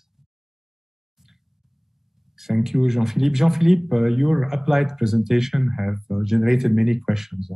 Thank you, Jean-Philippe. Jean-Philippe, uh, your Uplight presentation have uh, generated many questions.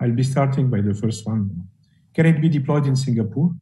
I'll be starting by the first one. Can it be deployed in Singapore?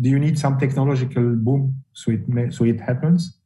Do you need some technological boom so it may, so it happens?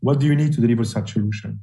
What do you need to deliver such solution?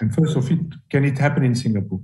And first of it, can it happen in Singapore?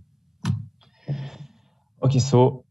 Okay, so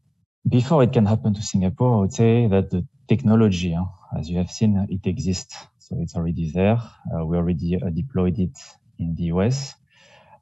before it can happen to Singapore, I would say that the technology, as you have seen, it exists. So it's already there. Uh, we already uh, deployed it in the US.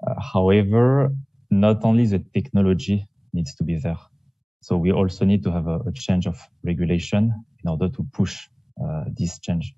Uh, however, not only the technology needs to be there. So we also need to have a, a change of regulation in order to push uh, this change.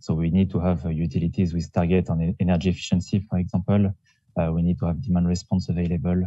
So we need to have uh, utilities with target on energy efficiency, for example. Uh, we need to have demand response available.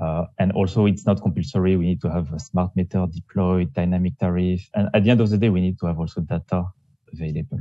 Uh, and also it's not compulsory. We need to have a smart meter deployed, dynamic tariff. And at the end of the day, we need to have also data available.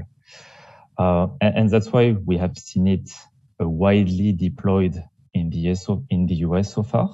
Uh, and, and, that's why we have seen it uh, widely deployed in the, in the US so far.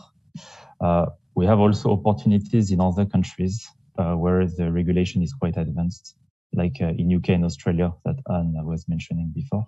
Uh, we have also opportunities in other countries uh, where the regulation is quite advanced, like uh, in UK and Australia that Anne was mentioning before.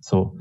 So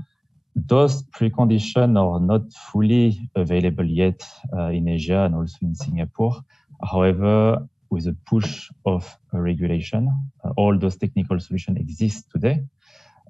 those preconditions are not fully available yet uh, in Asia and also in Singapore. However, with a push of a regulation, uh, all those technical solutions exist today,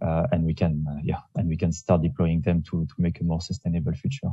uh, and we can, yeah, and we can start deploying them to to make a more sustainable future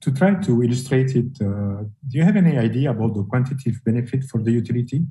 to try to illustrate it, uh, do you have any idea about the quantitative benefit for the utility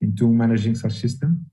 into managing such system?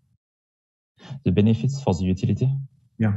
The benefits for the utility? Yeah.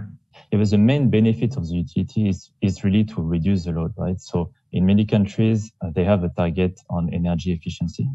Yeah, but the main benefit of the utility is, is really to reduce the load, right? So in many countries, uh, they have a target on energy efficiency.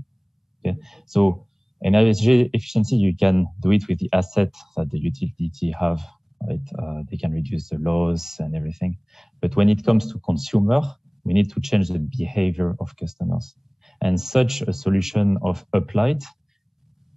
Okay. So energy efficiency, you can do it with the asset that the utility have, right? Uh, they can reduce the loss and everything. But when it comes to consumer, we need to change the behavior of customers. And such a solution of Uplight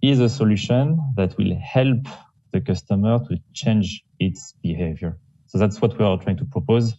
is a solution that will help the customer to change its behavior. So that's what we are trying to propose.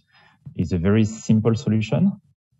It's a very simple solution,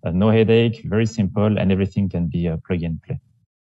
uh, no headache, very simple, and everything can be uh, plug and play.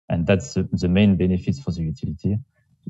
And that's the, the, main benefits for the utility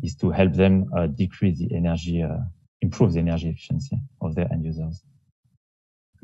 is to help them uh, decrease the energy, uh, improve the energy efficiency of their end users.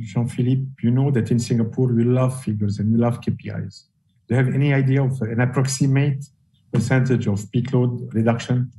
Jean-Philippe, you know that in Singapore we love figures and we love KPIs. Do you have any idea of an approximate percentage of peak load reduction?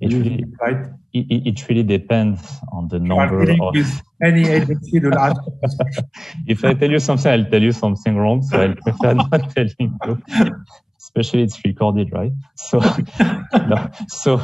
It really, right? it, it really depends on the number of any agency to ask. if I tell you something, I'll tell you something wrong, so I'll prefer not telling you. Especially it's recorded, right? So, no, so,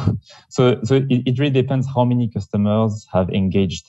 so, so it, it really depends how many customers have engaged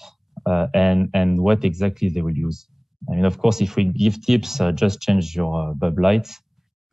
and and what exactly they will use. I mean, of course, if we give tips, uh, just change your uh, bulb lights,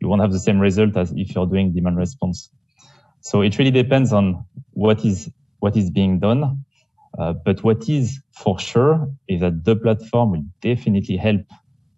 you won't have the same result as if you're doing demand response. So it really depends on what is what is being done. Uh, but what is for sure is that the platform will definitely help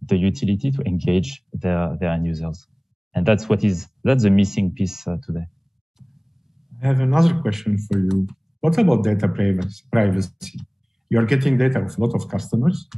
the utility to engage their, their end users. And that's what is, that's the missing piece uh, today. I have another question for you. What about data privacy? You're getting data of a lot of customers.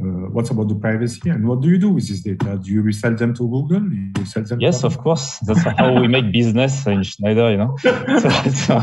Uh, what's about the privacy and what do you do with this data? Do you resell them to Google? You sell them? Yes, of course. That's how we make business in Schneider. You know. so, so,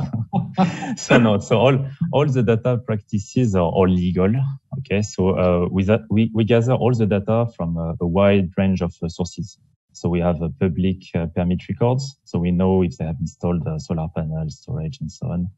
so, no. So all all the data practices are all legal. Okay. So uh, with that, we we gather all the data from a, a wide range of uh, sources. So we have a public uh, permit records. So we know if they have installed solar panels, storage, and so on.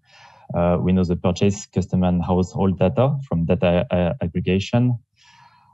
Uh, we know the purchase, customer, and household data from data uh, aggregation.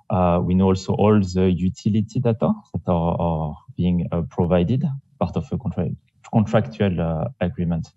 Uh, we know also all the utility data that are, are being provided, part of a contract, contractual agreement.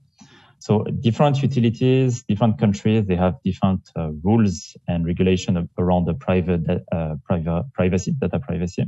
So different utilities, different countries, they have different uh, rules and regulation around the private, uh, private privacy, data privacy.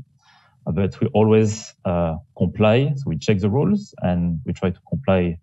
but we always uh, comply. So we check the rules and we try to comply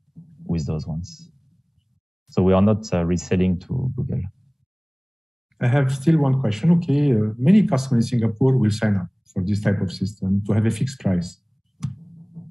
with those ones. So we are not uh, reselling to Google. I have still one question. Okay, uh, many customers in Singapore will sign up for this type of system to have a fixed price.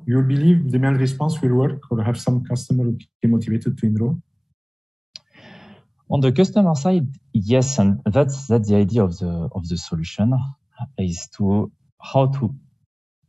You believe demand response will work or have some customer be motivated to enroll? On the customer side, yes, and that's that's the idea of the of the solution is to how to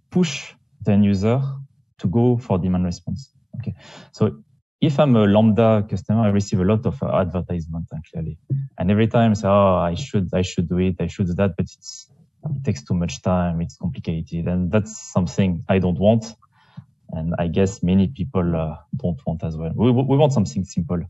push the end user to go for demand response. Okay, so if I'm a Lambda customer, I receive a lot of uh, advertisement clearly, and every time I say, "Oh, I should, I should do it, I should do that," but it's it takes too much time, it's complicated, and that's something I don't want, and I guess many people uh, don't want as well. We we want something simple,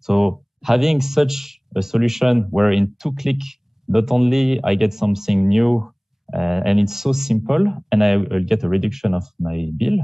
so having such a solution where in two click, not only I get something new uh, and it's so simple and I will get a reduction of my bill.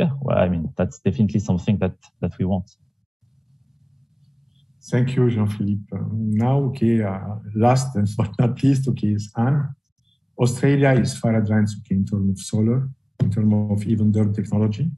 Yeah, well, I mean, that's definitely something that, that we want. Thank you, Jean-Philippe. Uh, now, okay, uh, last but not least, okay, is Anne. Australia is far advanced okay, in terms of solar, in terms of even DER technology.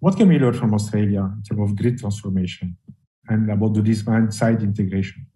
What can we learn from Australia in terms of grid transformation? and about the demand side integration?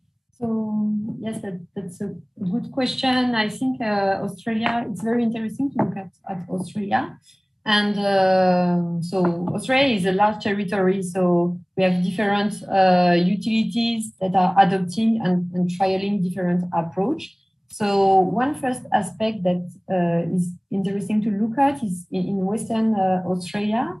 So yes, that, that's a good question. I think uh, Australia, it's very interesting to look at, at Australia. And uh, so Australia is a large territory, so we have different uh, utilities that are adopting and, and trialing different approach. So one first aspect that uh, is interesting to look at is in, Western uh, Australia,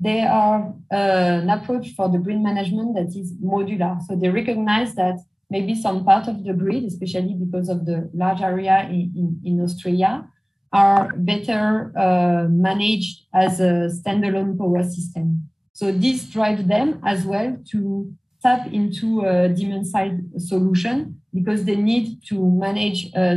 they are uh, an approach for the grid management that is modular. So they recognize that maybe some part of the grid, especially because of the large area in, in, in Australia, are better uh, managed as a standalone power system. So this drives them as well to tap into a demand side solution because they need to manage uh,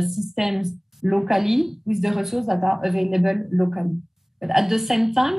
systems locally with the resources that are available locally. But at the same time,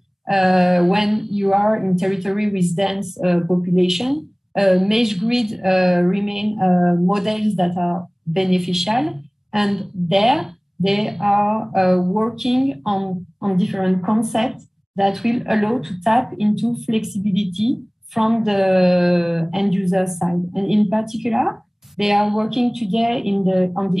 uh, when you are in territory with dense uh, population. Uh, mesh grid remain models that are beneficial, and there they are working on, on different concepts that will allow to tap into flexibility from the end user side. And in particular, they are working today in the, on the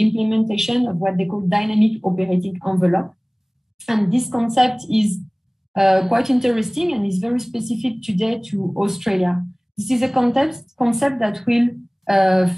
implementation of what they call dynamic operating envelope. And this concept is uh, quite interesting and is very specific today to Australia. This is a concept, concept that will uh,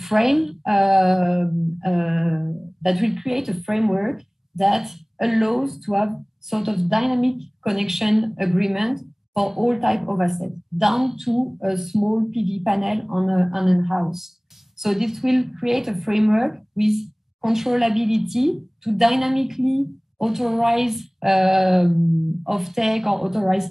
frame, um, uh, that will create a framework that allows to have sort of dynamic connection agreement for all type of assets, down to a small PV panel on a, on a house. So this will create a framework with controllability to dynamically authorize um, offtake or authorize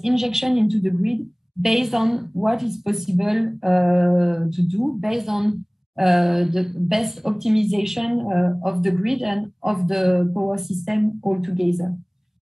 injection into the grid based on what is possible uh, to do, based on the best optimization uh, of the grid and of the power system altogether.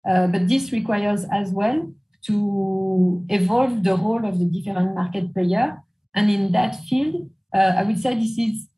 Uh, but this requires as well to evolve the role of the different market player. And in that field, uh, I would say this is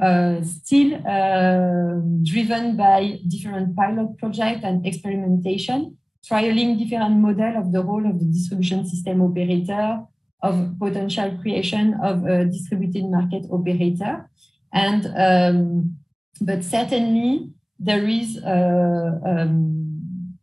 uh, still uh, driven by different pilot projects and experimentation, trialing different model of the role of the distribution system operator, of potential creation of a distributed market operator. And, um, but certainly there is, uh, um,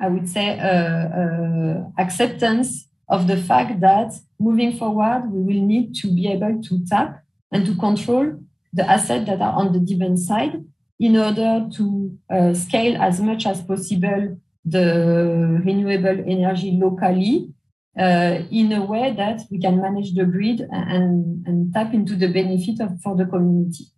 I would say, uh, acceptance of the fact that moving forward, we will need to be able to tap and to control the assets that are on the demand side in order to uh, scale as much as possible the renewable energy locally uh, in a way that we can manage the grid and, and tap into the benefit of, for the community.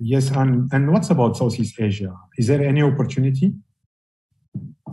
Yes, and, and what's about Southeast Asia? Is there any opportunity?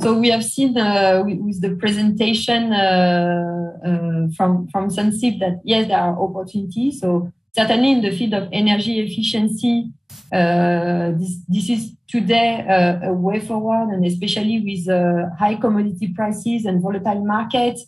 So we have seen uh, with the presentation uh, uh, from from Sunseap that yes, there are opportunities. So certainly in the field of energy efficiency, uh, this, this is today uh, a way forward, and especially with uh, high commodity prices and volatile markets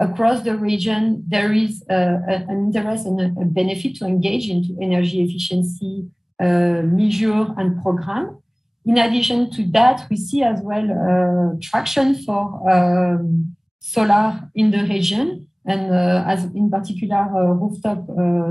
across the region, there is an interest and a benefit to engage into energy efficiency measure and program. in addition to that, we see as well uh, traction for um, solar in the region, and uh, as in particular uh, rooftop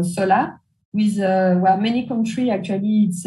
solar, with where many countries actually it's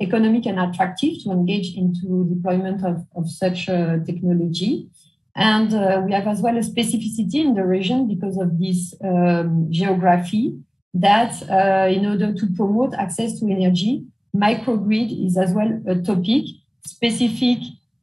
economic and attractive to engage into deployment of, of such technology. And uh, we have as well a specificity in the region because of this um, geography that uh, in order to promote access to energy, microgrid is as well a topic specific,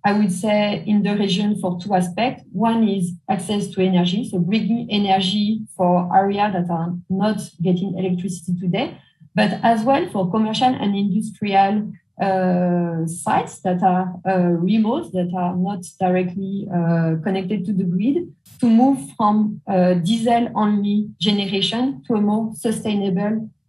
I would say, in the region for two aspects. One is access to energy, so bringing energy for areas that are not getting electricity today, but as well for commercial and industrial uh, sites that are uh, remote, that are not directly uh, connected to the grid, to move from uh, diesel only generation to a more sustainable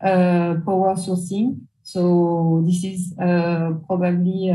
uh, power sourcing. So this is uh, probably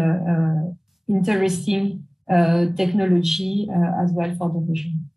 interesting uh, technology uh, as well for the region.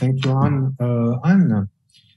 Thank you, Anne. Uh, Anne,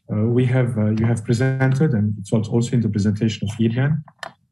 we have you have presented, and it's also in the presentation of ERI@N,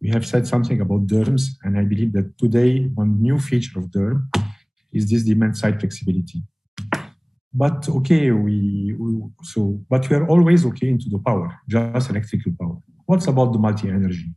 we have said something about DERMS, and I believe that today one new feature of DERM is this demand side flexibility. But okay, we, we, so but we are always okay into the power, just electrical power. What's about the multi-energy?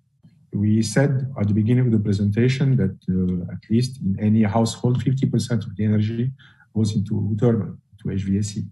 We said at the beginning of the presentation that uh, at least in any household, 50% of the energy goes into thermal, to HVAC.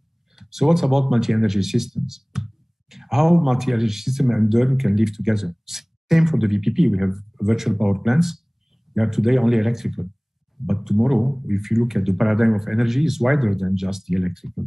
So what's about multi-energy systems? How multi-energy system and DERM can live together? Same for the VPP. We have virtual power plants. They are today only electrical. But tomorrow, if you look at the paradigm of energy, is wider than just the electrical.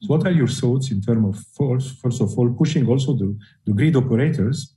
So what are your thoughts in terms of first, first of all, pushing also the, the grid operators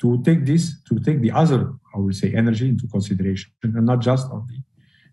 to take this, to take the other, I would say, energy into consideration and not just only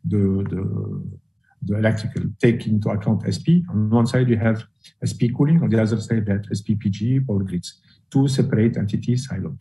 the, the, the electrical, take into account SP. On one side, you have SP cooling, on the other side, have SPPG power grids, two separate entities siloed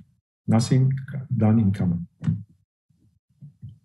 nothing done in common.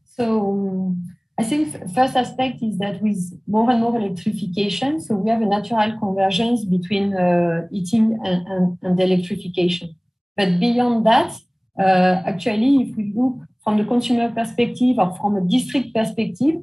So I think first aspect is that with more and more electrification, so we have a natural convergence between uh, heating and, and, and, electrification. But beyond that, uh, actually, if we look from the consumer perspective or from a district perspective,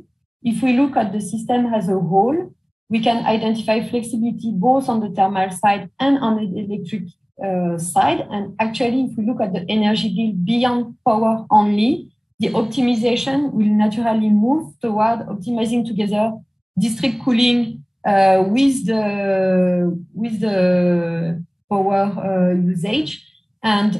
if we look at the system as a whole, we can identify flexibility both on the thermal side and on the electric uh, side. And actually, if we look at the energy bill beyond power only, the optimization will naturally move toward optimizing together district cooling uh, with the with the power uh, usage. And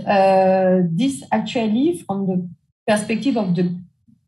uh, this actually, from the perspective of the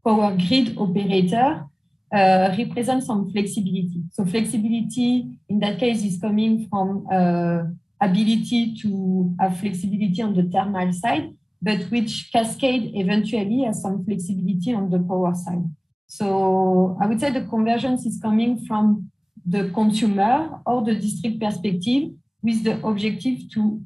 power grid operator, uh, represents some flexibility. So flexibility in that case is coming from uh, ability to have flexibility on the thermal side, but which cascade eventually has some flexibility on the power side. So I would say the convergence is coming from the consumer or the district perspective with the objective to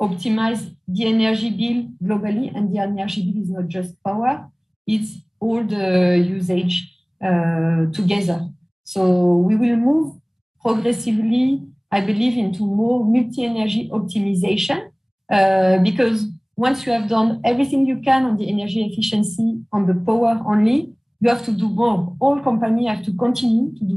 optimize the energy bill globally. And the energy bill is not just power, it's all the usage uh, together. So we will move progressively I believe, into more multi-energy optimization uh, because once you have done everything you can on the energy efficiency on the power only, you have to do more. All companies have to continue to do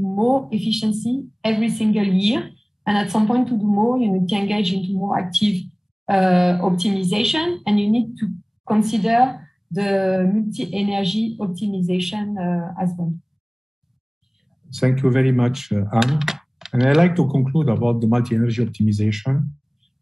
more efficiency every single year. And at some point to do more, you need to engage into more active optimization and you need to consider the multi-energy optimization uh, as well. Thank you very much, uh, Anne. And I like to conclude about the multi-energy optimization.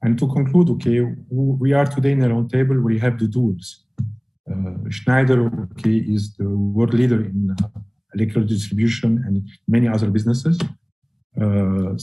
And to conclude, okay, we are today in a roundtable we have the tools. Uh, Schneider, okay, is the world leader in uh, electrical distribution and many other businesses. Uh,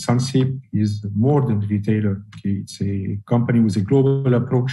is more than retailer. Okay, it's a company with a global approach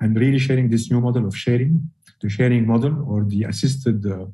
and really sharing this new model of sharing, the sharing model or the assisted, uh,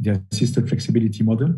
the assisted flexibility model.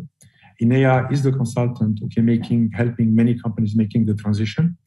ENEA is the consultant, okay, making, helping many companies making the transition.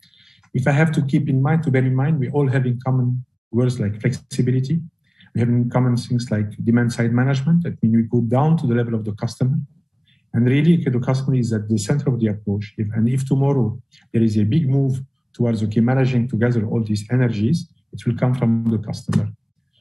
If I have to keep in mind, to bear in mind, we all have in common words like flexibility. We have in common things like demand side management. That means we go down to the level of the customer. And really, customer is at the center of the approach. If, and if tomorrow there is a big move towards okay, managing together all these energies, it will come from the customer.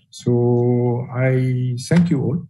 So I thank you all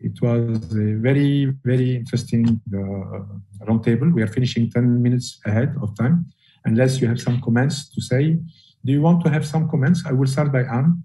It was a very, very interesting uh, roundtable. We are finishing 10 minutes ahead of time. Unless you have some comments to say. Do you want to have some comments? I will start by Anne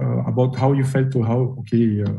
uh, about how you felt to how, okay, uh,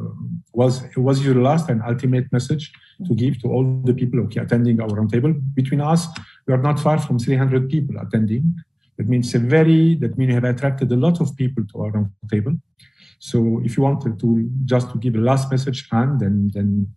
was, was your last and ultimate message to give to all the people okay, attending our roundtable? Between us, we are not far from 300 people attending. That means a very, that means we have attracted a lot of people to our roundtable. So if you wanted to just to give a last message, and then then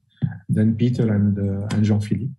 then Peter and uh, and Jean-Philippe.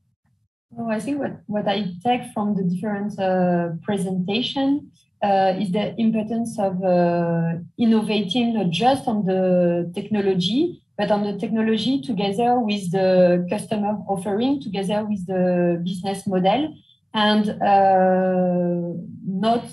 Oh, I think what, what I take from the different uh, presentation uh, is the importance of uh, innovating not just on the technology, but on the technology together with the customer offering, together with the business model, and uh, not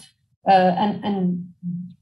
uh, and, and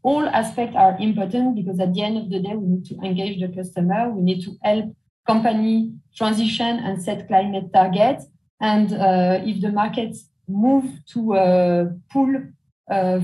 all aspects are important because at the end of the day, we need to engage the customer. We need to help company transition and set climate targets. And uh, if the markets move to uh, pull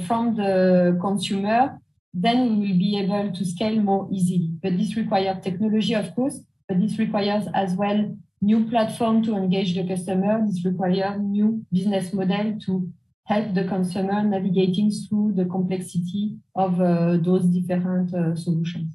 from the consumer, then we will be able to scale more easily. But this requires technology, of course, but this requires as well new platform to engage the customer. This requires new business model to help the consumer navigating through the complexity of uh, those different uh, solutions.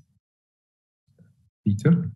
Peter?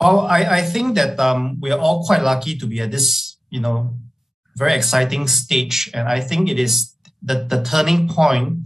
Well, I, I think that um, we are all quite lucky to be at this, you know, very exciting stage. And I think it is the, the turning point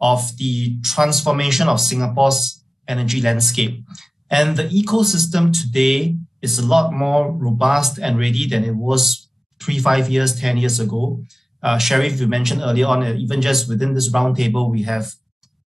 of the transformation of Singapore's energy landscape. And the ecosystem today is a lot more robust and ready than it was three, five years, 10 years ago. Uh, Sharif, you mentioned earlier on, uh, even just within this roundtable, we have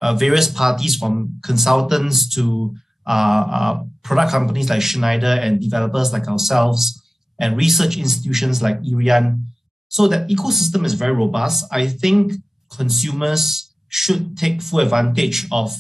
uh, various parties from consultants to uh, uh, product companies like Schneider and developers like ourselves and research institutions like ERI@N. So the ecosystem is very robust. I think consumers should take full advantage of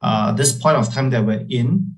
uh, this point of time that we're in.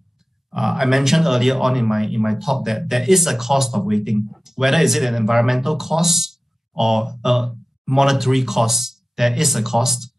I mentioned earlier on in my in my talk that there is a cost of waiting, whether is it an environmental cost or a monetary cost. There is a cost.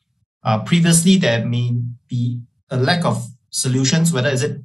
Uh, previously, there may be a lack of solutions, whether is it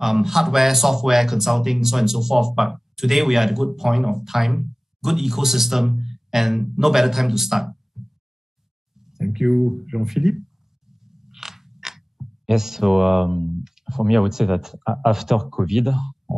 um, hardware, software, consulting, so on and so forth. But today we are at a good point of time, good ecosystem, and no better time to start. Thank you, Jean-Philippe. Yes, so um, for me, I would say that after COVID,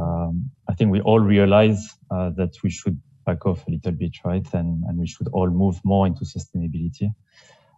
um, I think we all realize uh, that we should back off a little bit, right? And, and we should all move more into sustainability.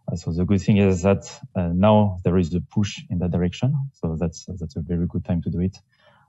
Uh, so the good thing is that uh, now there is a push in that direction. So that's that's a very good time to do it.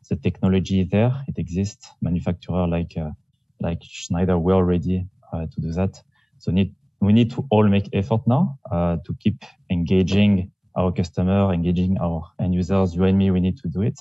The technology is there, it exists. Manufacturer like uh, like Schneider, we're ready uh, to do that. So need we need to all make effort now uh, to keep engaging our customer, engaging our end users. You and me, we need to do it.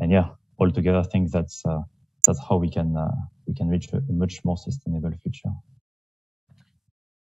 And yeah, all together, I think that's uh, that's how we can we can reach a much more sustainable future.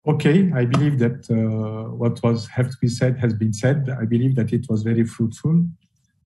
Okay, I believe that uh, what was have to be said has been said. I believe that it was very fruitful.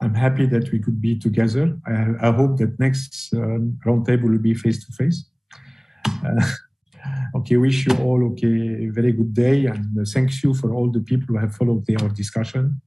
I'm happy that we could be together. I, I hope that next um, roundtable will be face to face. Okay, wish you all okay, very good day, and uh, thanks you for all the people who have followed our discussion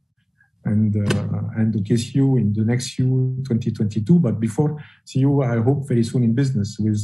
and uh, and okay, see you in the next year 2022. But before, see you, I hope very soon in business. With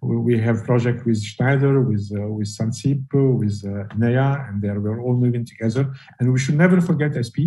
we have project with Schneider, with uh, with Sunseap, with uh, NEA, and there we're all moving together. And we should never forget SP.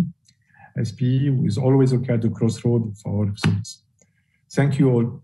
SP is always okay at the crossroad of our. Thank you all.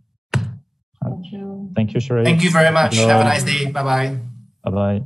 Thank you. Thank you, Sherry. Thank you very much. Have a nice day. Bye bye. Bye bye.